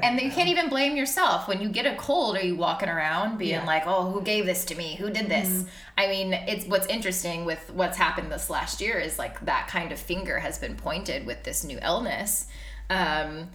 and you can't even blame yourself when you get a cold. Are you walking around being Yeah. like, "Oh, who gave this to me? Who did this?" I mean, it's what's interesting with what's happened this last year is like that kind of finger has been pointed with this new illness, um,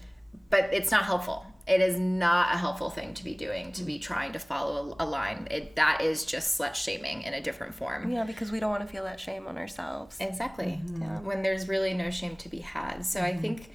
but it's not helpful. It is not a helpful thing to be doing to be trying to follow a, a line. It that is just slut shaming in a different form. Yeah, because we don't want to feel that shame on ourselves. Exactly. Mm-hmm. Yeah. When there's really no shame to be had. So I mm-hmm. think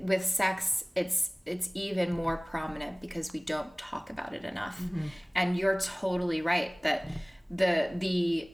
with sex it's it's even more prominent because we don't talk about it enough. Mm-hmm. And you're totally right that the the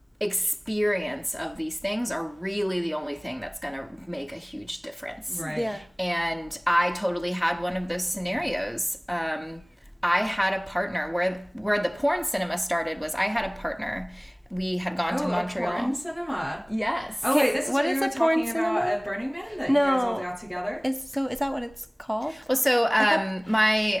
experience of these things are really the only thing that's going to make a huge difference. Right. Yeah. And I totally had one of those scenarios. Um, I had a partner where where the porn cinema started was I had a partner. We had gone to Oh, a Montreal. porn cinema. Yes. Oh wait, this is what what, is we a porn talking about cinema? at Burning Man that No. you guys all got together. Is so is that what it's called? Well, so um, my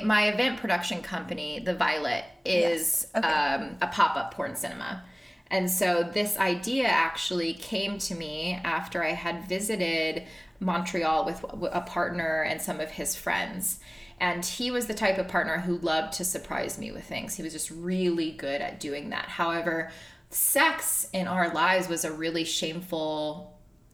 my event production company, The Violet, is Yes. Okay. um, a pop up porn cinema, and so this idea actually came to me after I had visited Montreal with a partner and some of his friends. And he was the type of partner who loved to surprise me with things. He was just really good at doing that. However, sex in our lives was a really shameful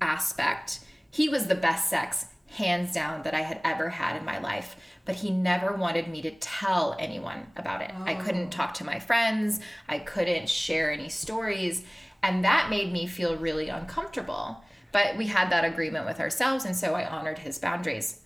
aspect. He was the best sex, hands down, that I had ever had in my life. But he never wanted me to tell anyone about it. I couldn't talk to my friends, I couldn't share any stories. And that made me feel really uncomfortable. But we had that agreement with ourselves, and so I honored his boundaries.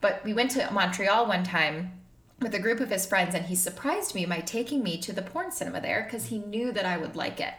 But we went to Montreal one time with a group of his friends, and he surprised me by taking me to the porn cinema there because he knew that I would like it.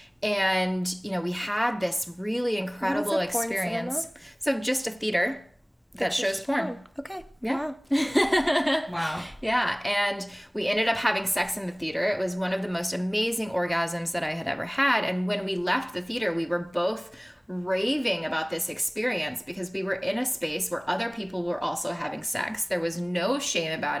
And, you know, we had this really incredible experience. So, just a theater that shows porn. Okay. Yeah. Wow. wow. Yeah, and we ended up having sex in the theater. It was one of the most amazing orgasms that I had ever had. And when we left the theater, we were both raving about this experience because we were in a space where other people were also having sex. There was no shame about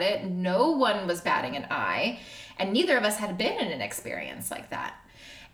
it, no one was batting an eye, and neither of us had been in an experience like that.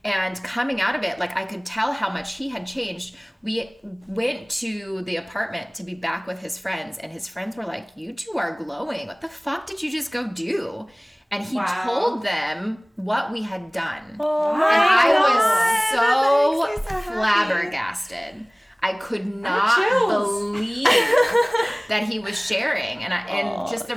And coming out of it, like I could tell how much he had changed. We went to the apartment to be back with his friends, and his friends were like, You two are glowing. What the fuck did you just go do? And he Wow. told them what we had done. Oh and I God, was so so flabbergasted. I could not believe that he was sharing, and I, and just the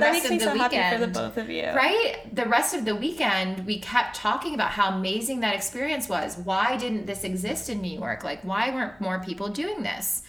rest of the so weekend. for the both of you. Right? The rest of the weekend, we kept talking about how amazing that experience was. Why didn't this exist in New York? Like, why weren't more people doing this?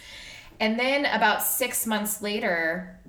And then about six months later,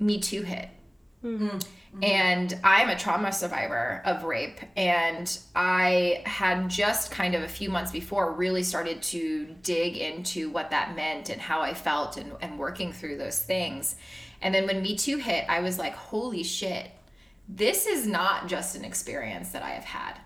Me Too hit. Hmm. Mm-hmm. And I'm a trauma survivor of rape. And I had just kind of a few months before really started to dig into what that meant and how I felt and, and working through those things. And then when Me Too hit, I was like, holy shit, this is not just an experience that I have had.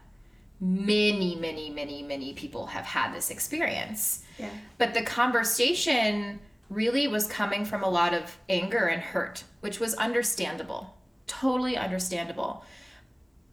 Many, many, many, many people have had this experience. Yeah. But the conversation really was coming from a lot of anger and hurt, which was understandable, totally understandable.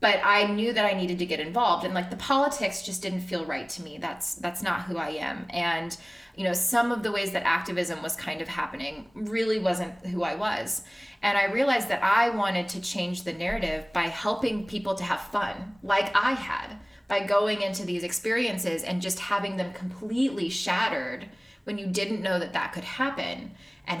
But I knew that I needed to get involved and like the politics just didn't feel right to me. That's that's not who I am. And you know, some of the ways that activism was kind of happening really wasn't who I was. And I realized that I wanted to change the narrative by helping people to have fun, like I had, by going into these experiences and just having them completely shattered when you didn't know that that could happen and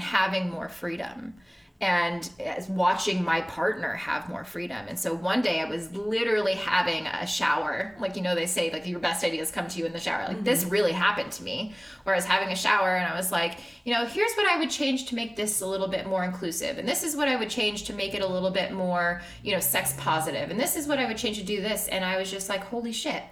having more freedom and as watching my partner have more freedom. And so one day I was literally having a shower. Like, you know, they say, like, your best ideas come to you in the shower. Like, this mm-hmm. really happened to me, where I was having a shower and I was like, you know, here's what I would change to make this a little bit more inclusive. And this is what I would change to make it a little bit more, you know, sex positive. And this is what I would change to do this. And I was just like, holy shit,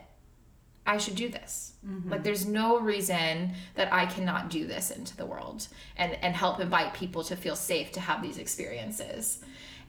I should do this. Mm-hmm. Like there's no reason that I cannot do this into the world and and help invite people to feel safe to have these experiences.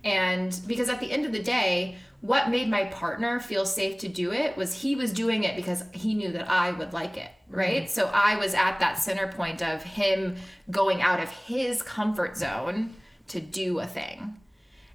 And because at the end of the day, what made my partner feel safe to do it was he was doing it because he knew that I would like it, mm-hmm. right? So I was at that center point of him going out of his comfort zone to do a thing.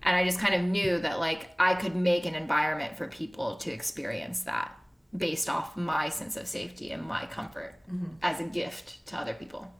And I just kind of knew that like I could make an environment for people to experience that based off my sense of safety and my comfort as a gift to other people.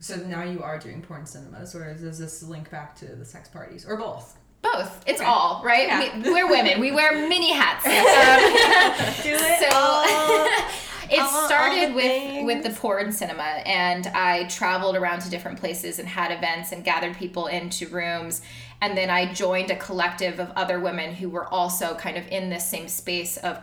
So now you are doing porn cinemas, or does this link back to the sex parties, or both? Both. It's all, right? Yeah. We, we're women. We wear mini hats. Um, Do it so all. it all- all started the with with the porn cinema and i traveled around to different places and had events and gathered people into rooms and then i joined a collective of other women who were also kind of in this same space of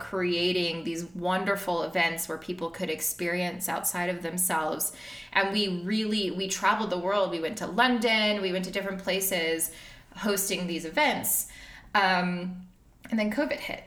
creating these wonderful events where people could experience outside of themselves. And we really we traveled the world. We went to london. We went to different places hosting these events. Um, and then covid hit.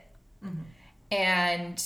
And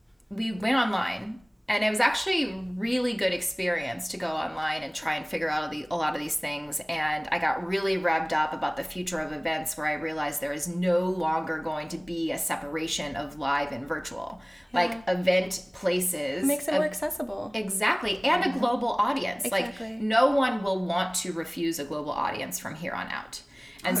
we went online and it was actually really good experience to go online and try and figure out a lot of these things and i got really revved up about the future of events where i realized there is no longer going to be a separation of live and virtual like event places It makes it more accessible. Exactly. And a global audience. Exactly. Like no one will want to refuse a global audience from here on out. And Oh,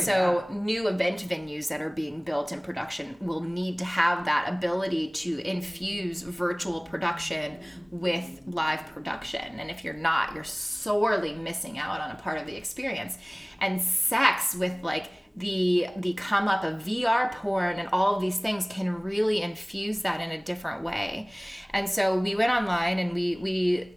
so new event venues that are being built in production will need to have that ability to infuse virtual production with live production. And if you're not, you're sorely missing out on a part of the experience. And sex with like the the come up of VR porn and all of these things can really infuse that in a different way. And so we went online and we we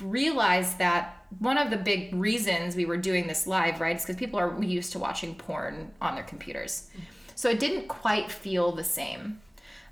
realized that one of the big reasons we were doing this live, right, is because people are used to watching porn on their computers. So it didn't quite feel the same.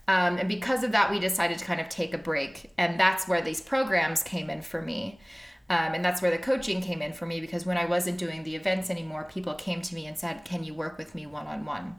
Um, and because of that, we decided to kind of take a break. And that's where these programs came in for me. Um, and that's where the coaching came in for me because when I wasn't doing the events anymore, people came to me and said, Can you work with me one on one?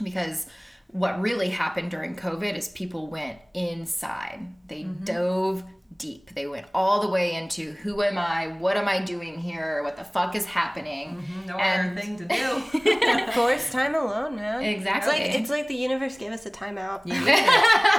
Because what really happened during COVID is people went inside, they dove deep. They went all the way into who am I? What am I doing here? What the fuck is happening? No And- other thing to do. Forced time alone, man. Exactly. It's like it's like the universe gave us a timeout. You needed it.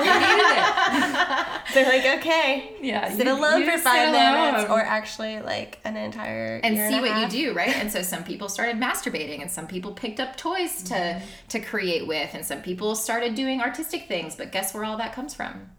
You it. They're like, okay, Yeah, sit you- alone you for five sit minutes, or actually like an entire and year see a what half. you do right and so some people started masturbating and some people picked up toys to Mm-hmm. to create with and some people started doing artistic things but guess where all that comes from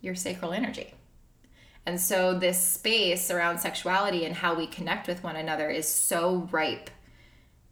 your sacral energy and so this space around sexuality and how we connect with one another is so ripe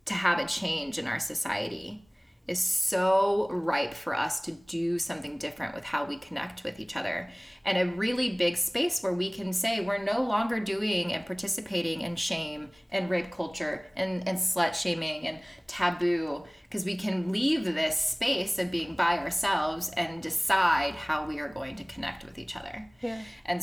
to have a change in our society. Is so ripe for us to do something different with how we connect with each other and a really big space where we can say we're no longer doing and participating in shame and rape culture and, and slut shaming and taboo because we can leave this space of being by ourselves and decide how we are going to connect with each other Yeah. and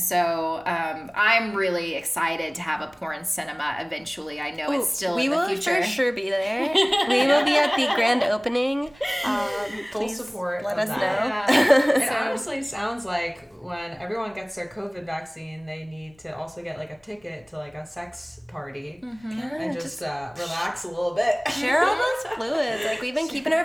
so um, i'm really excited to have a porn cinema eventually i know it's still we in the will future for sure be there. we will be at the grand opening. Um, Full please support Let us that. know. It honestly sounds like when everyone gets their COVID vaccine, they need to also get like a ticket to like a sex party mm-hmm. and just uh, relax a little bit. Share all those fluids. Like we've been keeping our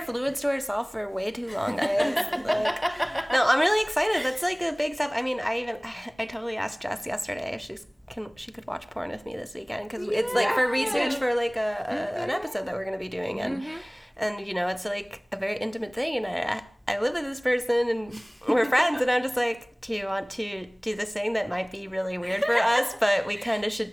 fluids to ourselves for way too long, guys. Like, no, I'm really excited. That's like a big step. I mean, I even I totally asked Jess yesterday if she's can she could watch porn with me this weekend because it's like for research for like a, a an mm-hmm. episode that we're gonna be doing and mm-hmm. and you know it's like a very intimate thing and I I live with this person and we're friends and I'm just like do you want to do this thing that might be really weird for us but we kind of should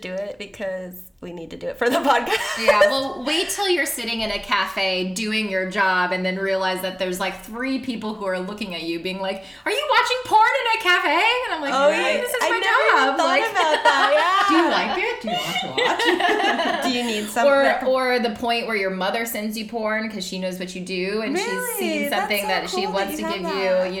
do it because we need to do it for the podcast. yeah, well, wait till you're sitting in a cafe doing your job and then realize that there's like three people who are looking at you being like, Are you watching porn in a cafe? And I'm like, Oh, "Right, yeah. this is I my job. thought like, about that. Do you like it? Do you want to watch? It? Do you need something? or, or the point where your mother sends you porn because she knows what you do and she's Really? seen something so that she cool that wants you to give that. you, you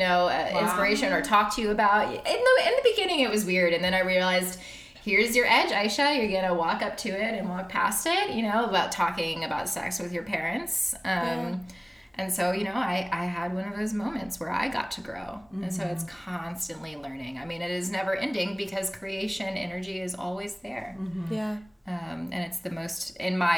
know, uh, Wow. inspiration or talk to you about. In the in the beginning, it was weird, and then I realized. Here's your edge, Ayesha. You're gonna walk up to it and walk past it, you know, about talking about sex with your parents. Um, And so, you know, I, I had one of those moments where I got to grow. And so it's constantly learning. I mean, it is never ending because creation energy is always there. yeah. Um, and it's the most, in my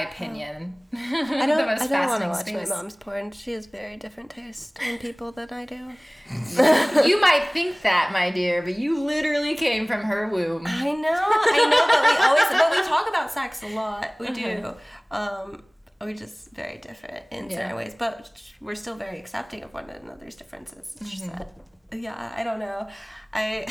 opinion, I don't. the most I don't want to fascinating watch space. my mom's porn. She has very different taste in people than I do. you might think that, my dear, but you literally came from her womb. I know. I know. But we always. But we talk about sex a lot. We do. Um, we're just very different in Yeah. certain ways, but we're still very accepting of one another's differences. That. Yeah. I don't know. I.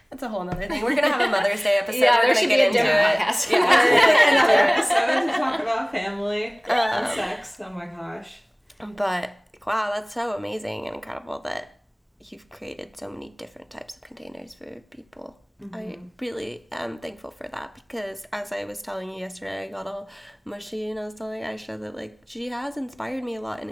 That's a whole nother thing. We're gonna have a Mother's Day episode. Yeah, We're there gonna should be get a into different it. podcast. Another episode to talk about family and um, sex. Oh my gosh. But wow, that's so amazing and incredible that you've created so many different types of containers for people. I mm-hmm. really am thankful for that because as I was telling you yesterday, I got all mushy and I was telling Ayesha that like she has inspired me a lot and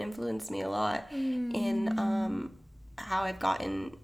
influenced me a lot in mm. um, how I've gotten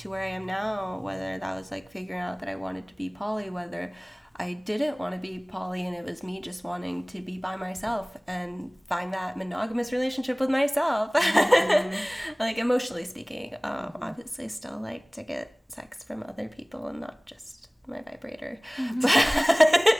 to where I am now, whether that was like figuring out that I wanted to be poly, whether I didn't want to be poly and it was me just wanting to be by myself and find that monogamous relationship with myself. Mm-hmm. like emotionally speaking. Um, obviously still like to get sex from other people and not just my vibrator. Mm-hmm.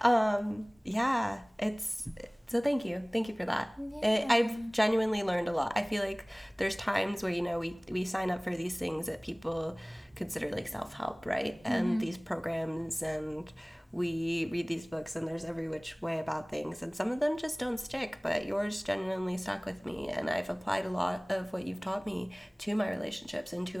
But um, yeah, it's so thank you thank you for that yeah. it, i've genuinely learned a lot i feel like there's times where you know we, we sign up for these things that people consider like self-help right mm-hmm. and these programs and we read these books and there's every which way about things and some of them just don't stick but yours genuinely stuck with me and i've applied a lot of what you've taught me to my relationships and to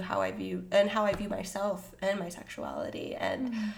how i view and how i view myself and my sexuality and mm-hmm.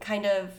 kind of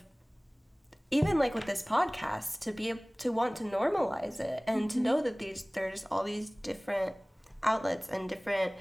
even like with this podcast to be to want to normalize it and mm-hmm. to know that these there's all these different outlets and different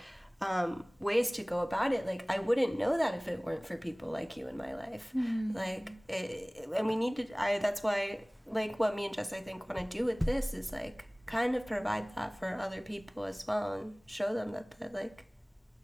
um, ways to go about it like i wouldn't know that if it weren't for people like you in my life mm-hmm. like it, and we need to i that's why like what me and jess i think want to do with this is like kind of provide that for other people as well and show them that that like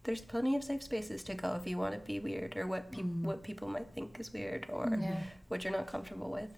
there's plenty of safe spaces to go if you want to be weird or what people mm-hmm. what people might think is weird or yeah. what you're not comfortable with.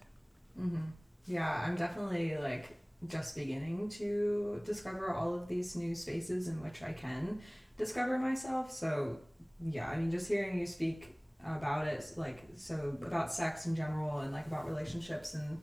Mm-hmm. Yeah, I'm definitely like just beginning to discover all of these new spaces in which I can discover myself. So yeah, I mean, just hearing you speak about it, like so about sex in general and like about relationships and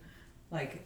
like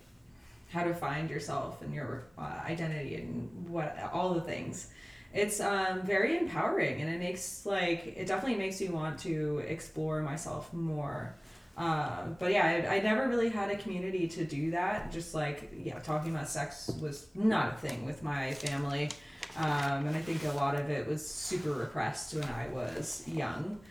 how to find yourself and your uh, identity and what all the things it's um, very empowering and it makes like it definitely makes you want to explore myself more. Uh, but yeah I, I never really had a community to do that. Just like yeah talking about sex was not a thing with my family. Um, and i think a lot of it was super repressed when i was young.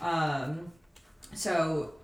Um, so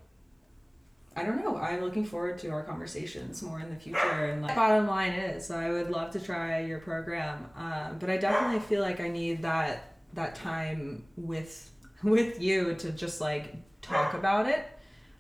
I don't know. I'm looking forward to our conversations more in the future. And like, bottom line is, I would love to try your program, um, but I definitely feel like I need that that time with with you to just like talk about it.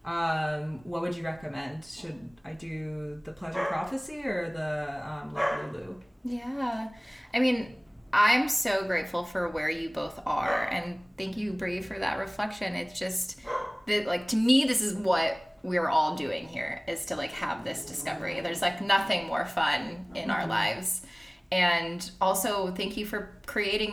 Um, what would you recommend? Should I do the Pleasure Prophecy or the um, Lulu? Yeah, I mean, I'm so grateful for where you both are, and thank you, Bri, for that reflection. It's just that, like, to me, this is what we're all doing here is to like have this discovery. There's like nothing more fun in our mm-hmm. lives. And also, thank you for creating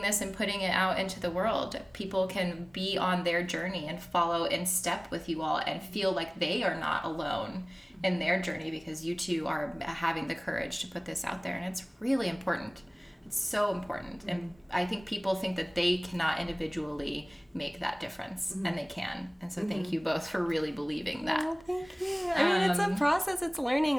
this and putting it out into the world. People can be on their journey and follow in step with you all and feel like they are not alone in their journey because you two are having the courage to put this out there. And it's really important. It's so important. And I think people think that they cannot individually make that difference mm-hmm. and they can. And so mm-hmm. thank you both for really believing that. Oh, thank you. I mean, it's a um, process, it's learning.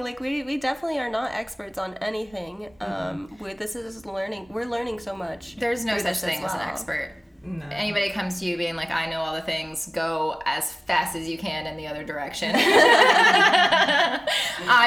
Like we, we definitely are not experts on anything. Mm-hmm. Um, we, this is learning. We're learning so much. There's no such thing as, well. as an expert. No. Anybody comes to you being like, I know all the things, go as fast as you can in the other direction. I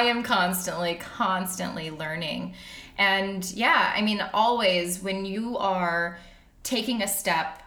am constantly, constantly learning. And yeah, I mean, always when you are taking a step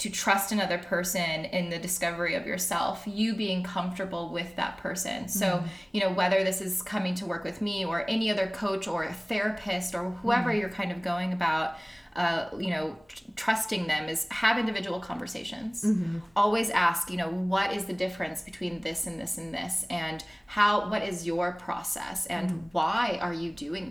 to trust another person in the discovery of yourself, you being comfortable with that person. So, mm-hmm. you know, whether this is coming to work with me or any other coach or a therapist or whoever mm-hmm. you're kind of going about, uh, you know, tr- trusting them is have individual conversations. Mm-hmm. Always ask, you know, what is the difference between this and this and this, and how, what is your process, and mm-hmm. why are you doing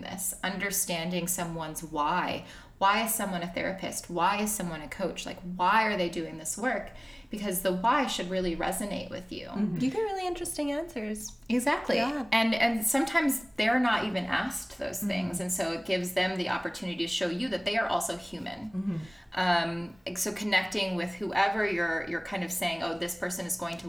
this? Understanding someone's why. Why is someone a therapist? Why is someone a coach? Like, why are they doing this work? because the why should really resonate with you. Mm-hmm. You get really interesting answers. Exactly. Yeah. And and sometimes they're not even asked those mm-hmm. things, and so it gives them the opportunity to show you that they are also human. Mm-hmm. Um, so connecting with whoever you're you're kind of saying, oh, this person is going to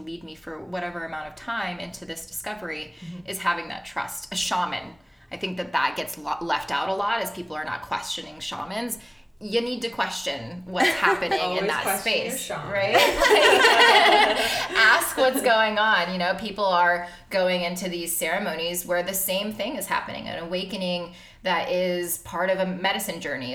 lead me for whatever amount of time into this discovery, mm-hmm. is having that trust. A shaman. I think that that gets left out a lot as people are not questioning shamans you need to question what's happening in that space, right? ask what's going on. You know, people are going into these ceremonies where the same thing is happening an awakening that is part of a medicine journey,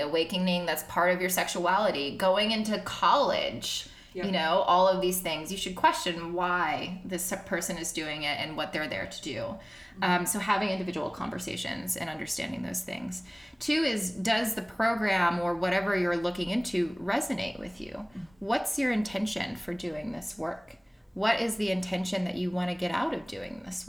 awakening that's part of your sexuality, going into college. Yep. You know, all of these things. You should question why this person is doing it and what they're there to do. Mm-hmm. Um, so, having individual conversations and understanding those things. Two is does the program or whatever you're looking into resonate with you? What's your intention for doing this work? what is the intention that you want to get out of doing this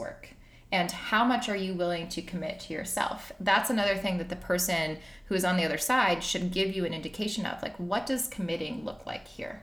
work? And how much are you willing to commit to yourself? That's another thing that the person who is on the other side should give you an indication of. Like, what does committing look like here?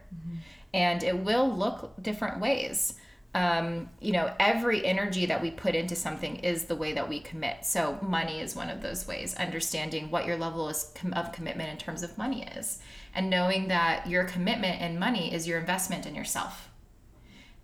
And it will look different ways. Um, you know, every energy that we put into something is the way that we commit. So, money is one of those ways, understanding what your level is of commitment in terms of money is, and knowing that your commitment in money is your investment in yourself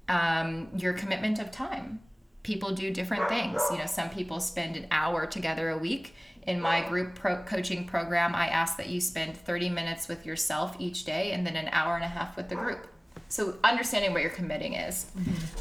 um, your commitment of time. People do different things. You know, some people spend an hour together a week. In my group pro- coaching program, I ask that you spend 30 minutes with yourself each day and then an hour and a half with the group. So understanding what you're committing is.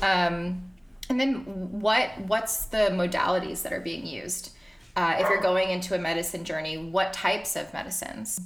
Um, and then what what's the modalities that are being used? Uh, if you're going into a medicine journey, what types of medicines?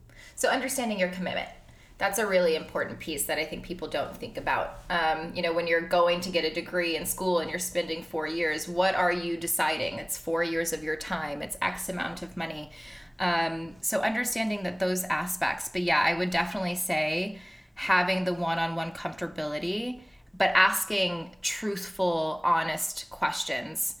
So understanding your commitment. That's a really important piece that I think people don't think about. Um, you know, when you're going to get a degree in school and you're spending four years, what are you deciding? It's four years of your time. It's X amount of money. Um, so understanding that those aspects. But yeah, I would definitely say having the one-on-one comfortability, but asking truthful, honest questions.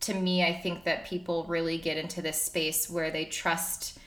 To me, I think that people really get into this space where they trust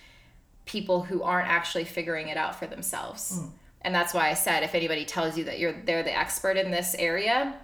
people who aren't actually figuring it out for themselves. Hmm. And that's why I said if anybody tells you that you're they're the expert in this area,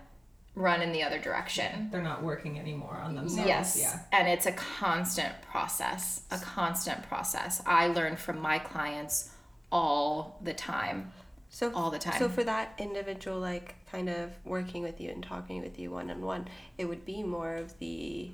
run in the other direction. They're not working anymore on themselves. Yes. Yeah. And it's a constant process, a constant process. I learn from my clients all the time. So all the time. So for that individual, like kind of working with you and talking with you one on one, it would be more of the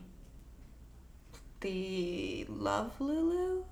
the love Lulu,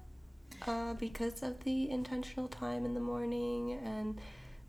uh, because of the intentional time in the morning and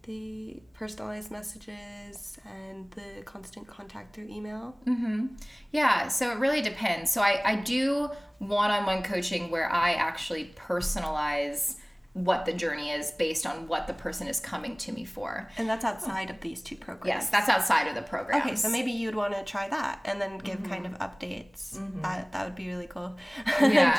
the personalized messages and the constant contact through email. Mm-hmm. Yeah, so it really depends. So I, I do one on one coaching where I actually personalize what the journey is based on what the person is coming to me for. And that's outside of these two programs. Yes, that's outside of the program. Okay, so maybe you'd want to try that and then give mm-hmm. kind of updates. Mm-hmm. That that would be really cool. Yeah.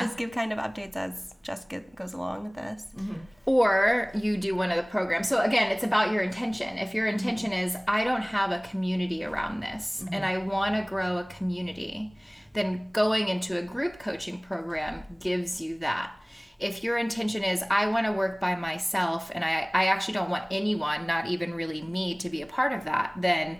Just give kind of updates as Jessica goes along with this. Mm-hmm. or you do one of the programs. So again, it's about your intention. If your intention is I don't have a community around this and I want to grow a community, then going into a group coaching program gives you that. If your intention is I want to work by myself and I, I actually don't want anyone, not even really me, to be a part of that, then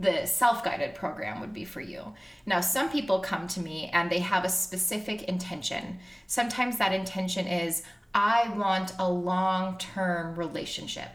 the self guided program would be for you. Now, some people come to me and they have a specific intention. Sometimes that intention is I want a long term relationship.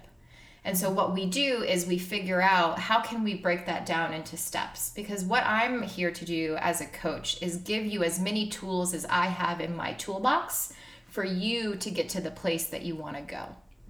And so what we do is we figure out how can we break that down into steps because what I'm here to do as a coach is give you as many tools as I have in my toolbox for you to get to the place that you want to go.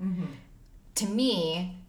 Mm-hmm. To me,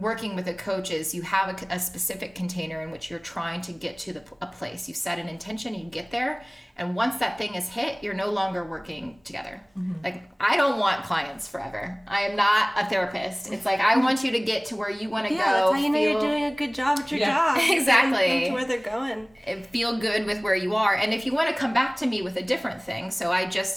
working with a coach is you have a, a specific container in which you're trying to get to the, a place. You set an intention, you get there, and once that thing is hit, you're no longer working together. Like I don't want clients forever. I am not a therapist. It's like I want you to get to where you want to Yeah, go. that's how you know you're doing a good job at your Yeah. job. Exactly. To where they're going. and feel good with where you are. And if you want to come back to me with a different thing, so I just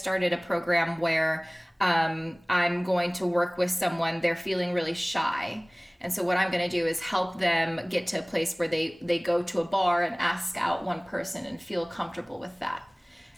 started a program where um, I'm going to work with someone, they're feeling really shy. And so what I'm going to do is help them get to a place where they they go to a bar and ask out one person and feel comfortable with that.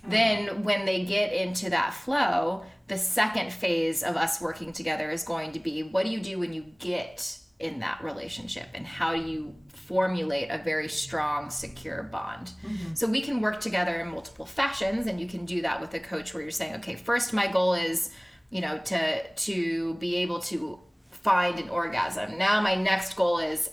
Mm-hmm. Then when they get into that flow, the second phase of us working together is going to be what do you do when you get in that relationship? And how do you formulate a very strong secure bond? Mm-hmm. So we can work together in multiple fashions and you can do that with a coach where you're saying okay first my goal is you know to to be able to find an orgasm now my next goal is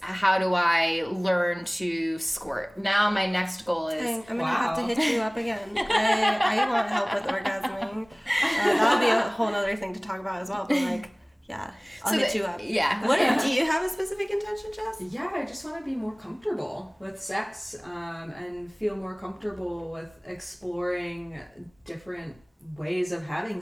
how do i learn to squirt now my next goal is Dang, I'm gonna have to hit you up again. I, I want help with orgasming. Uh, that'll be a whole other thing to talk about as well. But like, yeah, I'll So hit the- you up. yeah What do you have a specific intention, Jess? Yeah, I just want to be more comfortable with sex um, and feel more comfortable with exploring different ways of having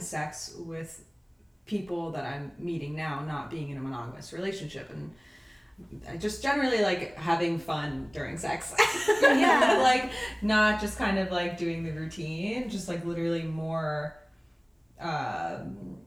sex with people that I'm meeting now, not being in a monogamous relationship. And I just generally like having fun during sex. Yeah. like not just kind of like doing the routine, just like literally more, um,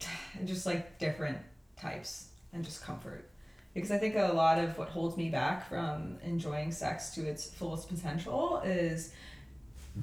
just like different types and just comfort. because I think a lot of what holds me back from enjoying sex to its fullest potential is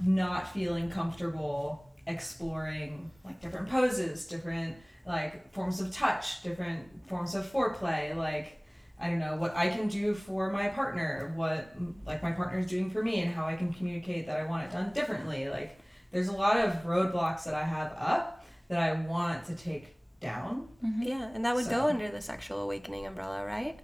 not feeling comfortable exploring like different poses, different like forms of touch, different forms of foreplay, like I don't know what I can do for my partner, what like my partner is doing for me, and how I can communicate that I want it done differently. Like there's a lot of roadblocks that I have up that I want to take down. Mm-hmm. Yeah, and that would So- go under the sexual awakening umbrella, right?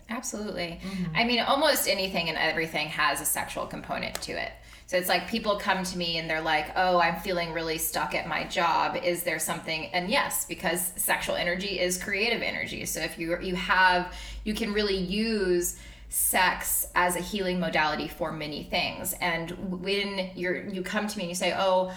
Absolutely. Mm-hmm. I mean, almost anything and everything has a sexual component to it. So it's like people come to me and they're like, "Oh, I'm feeling really stuck at my job. Is there something?" And yes, because sexual energy is creative energy. So if you you have you can really use sex as a healing modality for many things. And when you're you come to me and you say, "Oh,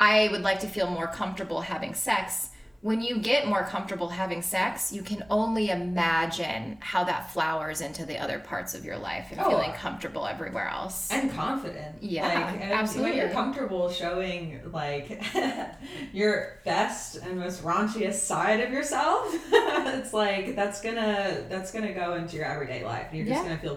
I would like to feel more comfortable having sex." When you get more comfortable having sex, you can only imagine how that flowers into the other parts of your life and Oh. feeling comfortable everywhere else. and confident. Yeah, like, and When you're comfortable showing like your best and most raunchiest side of yourself, it's like that's gonna that's gonna go into your everyday life. You're just gonna feel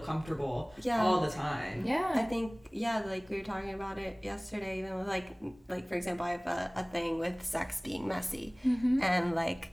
comfortable Yeah. all the time. Yeah. I think yeah, like we were talking about it yesterday. Even with like like for example, I have a, a thing with sex being messy mm-hmm. And like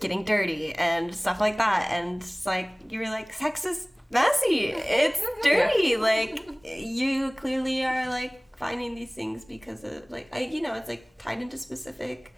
getting dirty and stuff like that. And it's like you were like, sex is messy. It's dirty. Like you clearly are like finding these things because of like I you know it's like tied into specific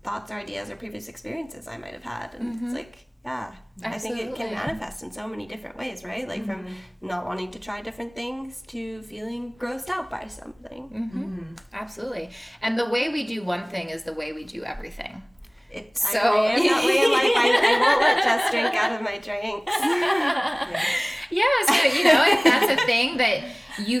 thoughts or ideas or previous experiences I might have had, and it's mm-hmm. like. Yeah, I think it can manifest in so many different ways, right? Like from mm-hmm. not wanting to try different things to feeling grossed out by something. Mm-hmm. Absolutely. And the way we do one thing is the way we do everything. It, So- I, I am that way in life. I, I won't let Jess drink out of my drinks. Yeah, so you know, if that's a thing that you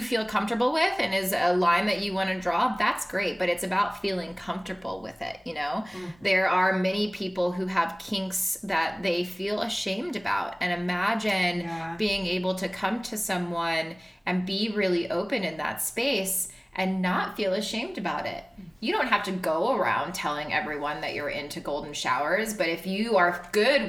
feel comfortable with and is a line that you want to draw, that's great. But it's about feeling comfortable with it, you know? Mm. There are many people who have kinks that they feel ashamed about. And imagine Yeah. being able to come to someone and be really open in that space and not feel ashamed about it. You don't have to go around telling everyone that you're into golden showers, but if you are good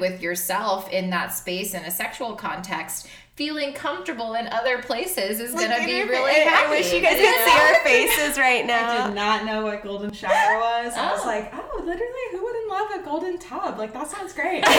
with yourself in that space in a sexual context, feeling comfortable in other places is going to be really I, happy. I wish you guys could see our faces right now. I did not know what golden shower was. I was Oh. like, oh, literally, who wouldn't love a golden tub? Like that sounds great. I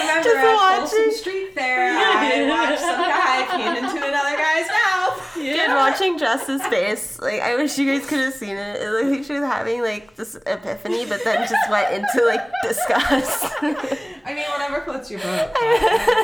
remember Just at watching- Folsom Street Fair, I watched some guy peeing into another guy's mouth. Dude, watching Jess's face, like I wish you guys could have seen it. It looked like she was having like this epiphany, but then just went into like disgust. I mean, whatever floats your boat.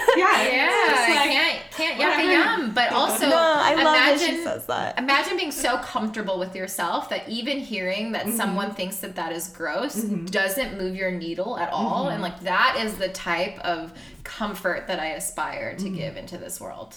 yeah, Yeah, like- can't can't whatever. yum. But also, no, I love that imagine she says that. Imagine being so comfortable with yourself that even hearing that mm-hmm. someone thinks that that is gross mm-hmm. doesn't move your needle at all. Mm-hmm. And like that is the type of comfort that I aspire to give into this world.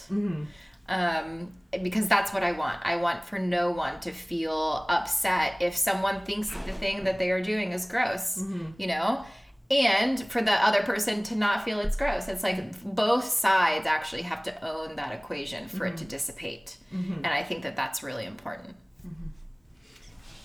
Um, because that's what I want. I want for no one to feel upset if someone thinks the thing that they are doing is gross, you know? And for the other person to not feel it's gross. It's like both sides actually have to own that equation for it to mm-hmm. dissipate. Mm-hmm. And I think that that's really important. Mm-hmm.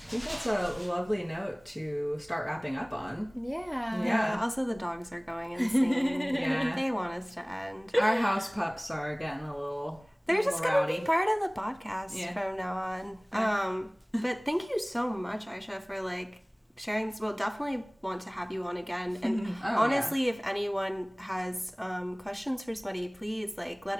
I think that's a lovely note to start wrapping up on. Yeah. Yeah. Also, the dogs are going insane. Yeah. They want us to end. Our house pups are getting a little. They're just gonna be part of the podcast Yeah. from now on. Um, but thank you so much, Ayesha, for like sharing this. We'll definitely want to have you on again. And Oh, honestly, if anyone has um, questions for Smutty, please like let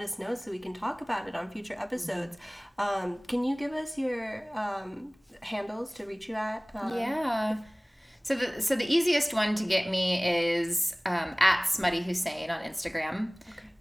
us know so we can talk about it on future episodes. Um, can you give us your um, handles to reach you at? Um, Yeah. So the so the easiest one to get me is um, at Smutty Hussain on Instagram.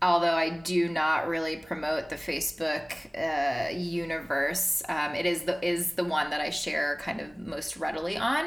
Although I do not really promote the Facebook uh, universe, um, it is the is the one that I share kind of most readily on.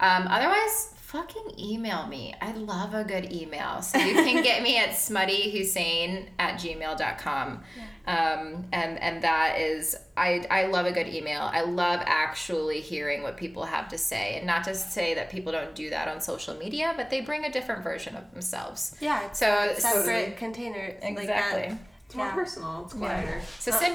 Um, otherwise, fucking email me. I love a good email. So you can get me at smuttyhussain at gmail.com. Um, and, and that is, I, I love a good email. I love actually hearing what people have to say. And not to say that people don't do that on social media, but they bring a different version of themselves. Yeah, it's So, a so, separate container. Exactly. that. It's more Yeah. personal. It's quieter. so send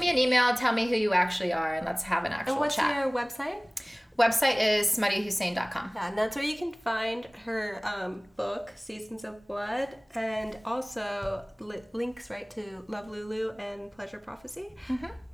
me an email, tell me who you actually are, and let's have an actual And actual what's chat. your website? Website is smuttyhussain.com. Yeah, and that's where you can find her um, book, Seasons of Blood, and also li- links right to Love Lulu and Pleasure Prophecy.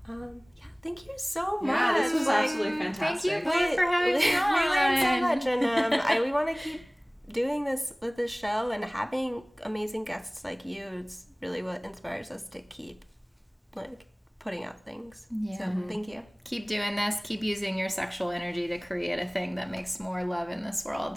Um, yeah, thank you so much. Yeah, this was Like, absolutely fantastic. Thank you both for having me on. we learned so much, and um, I, we want to keep doing this with this show and having amazing guests like you. It's really what inspires us to keep like putting out things. Yeah. So thank you. Keep doing this. Keep using your sexual energy to create a thing that makes more love in this world.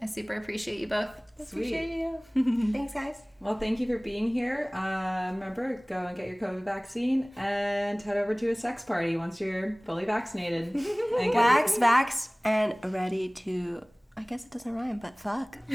I super appreciate you both. Appreciate you. Thanks, guys. Well, thank you for being here. Um, remember, go and get your COVID vaccine and head over to a sex party once you're fully vaccinated. And get- Wax, vax, and ready to. I guess it doesn't rhyme, but fuck.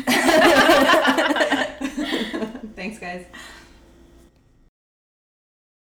Thanks, guys.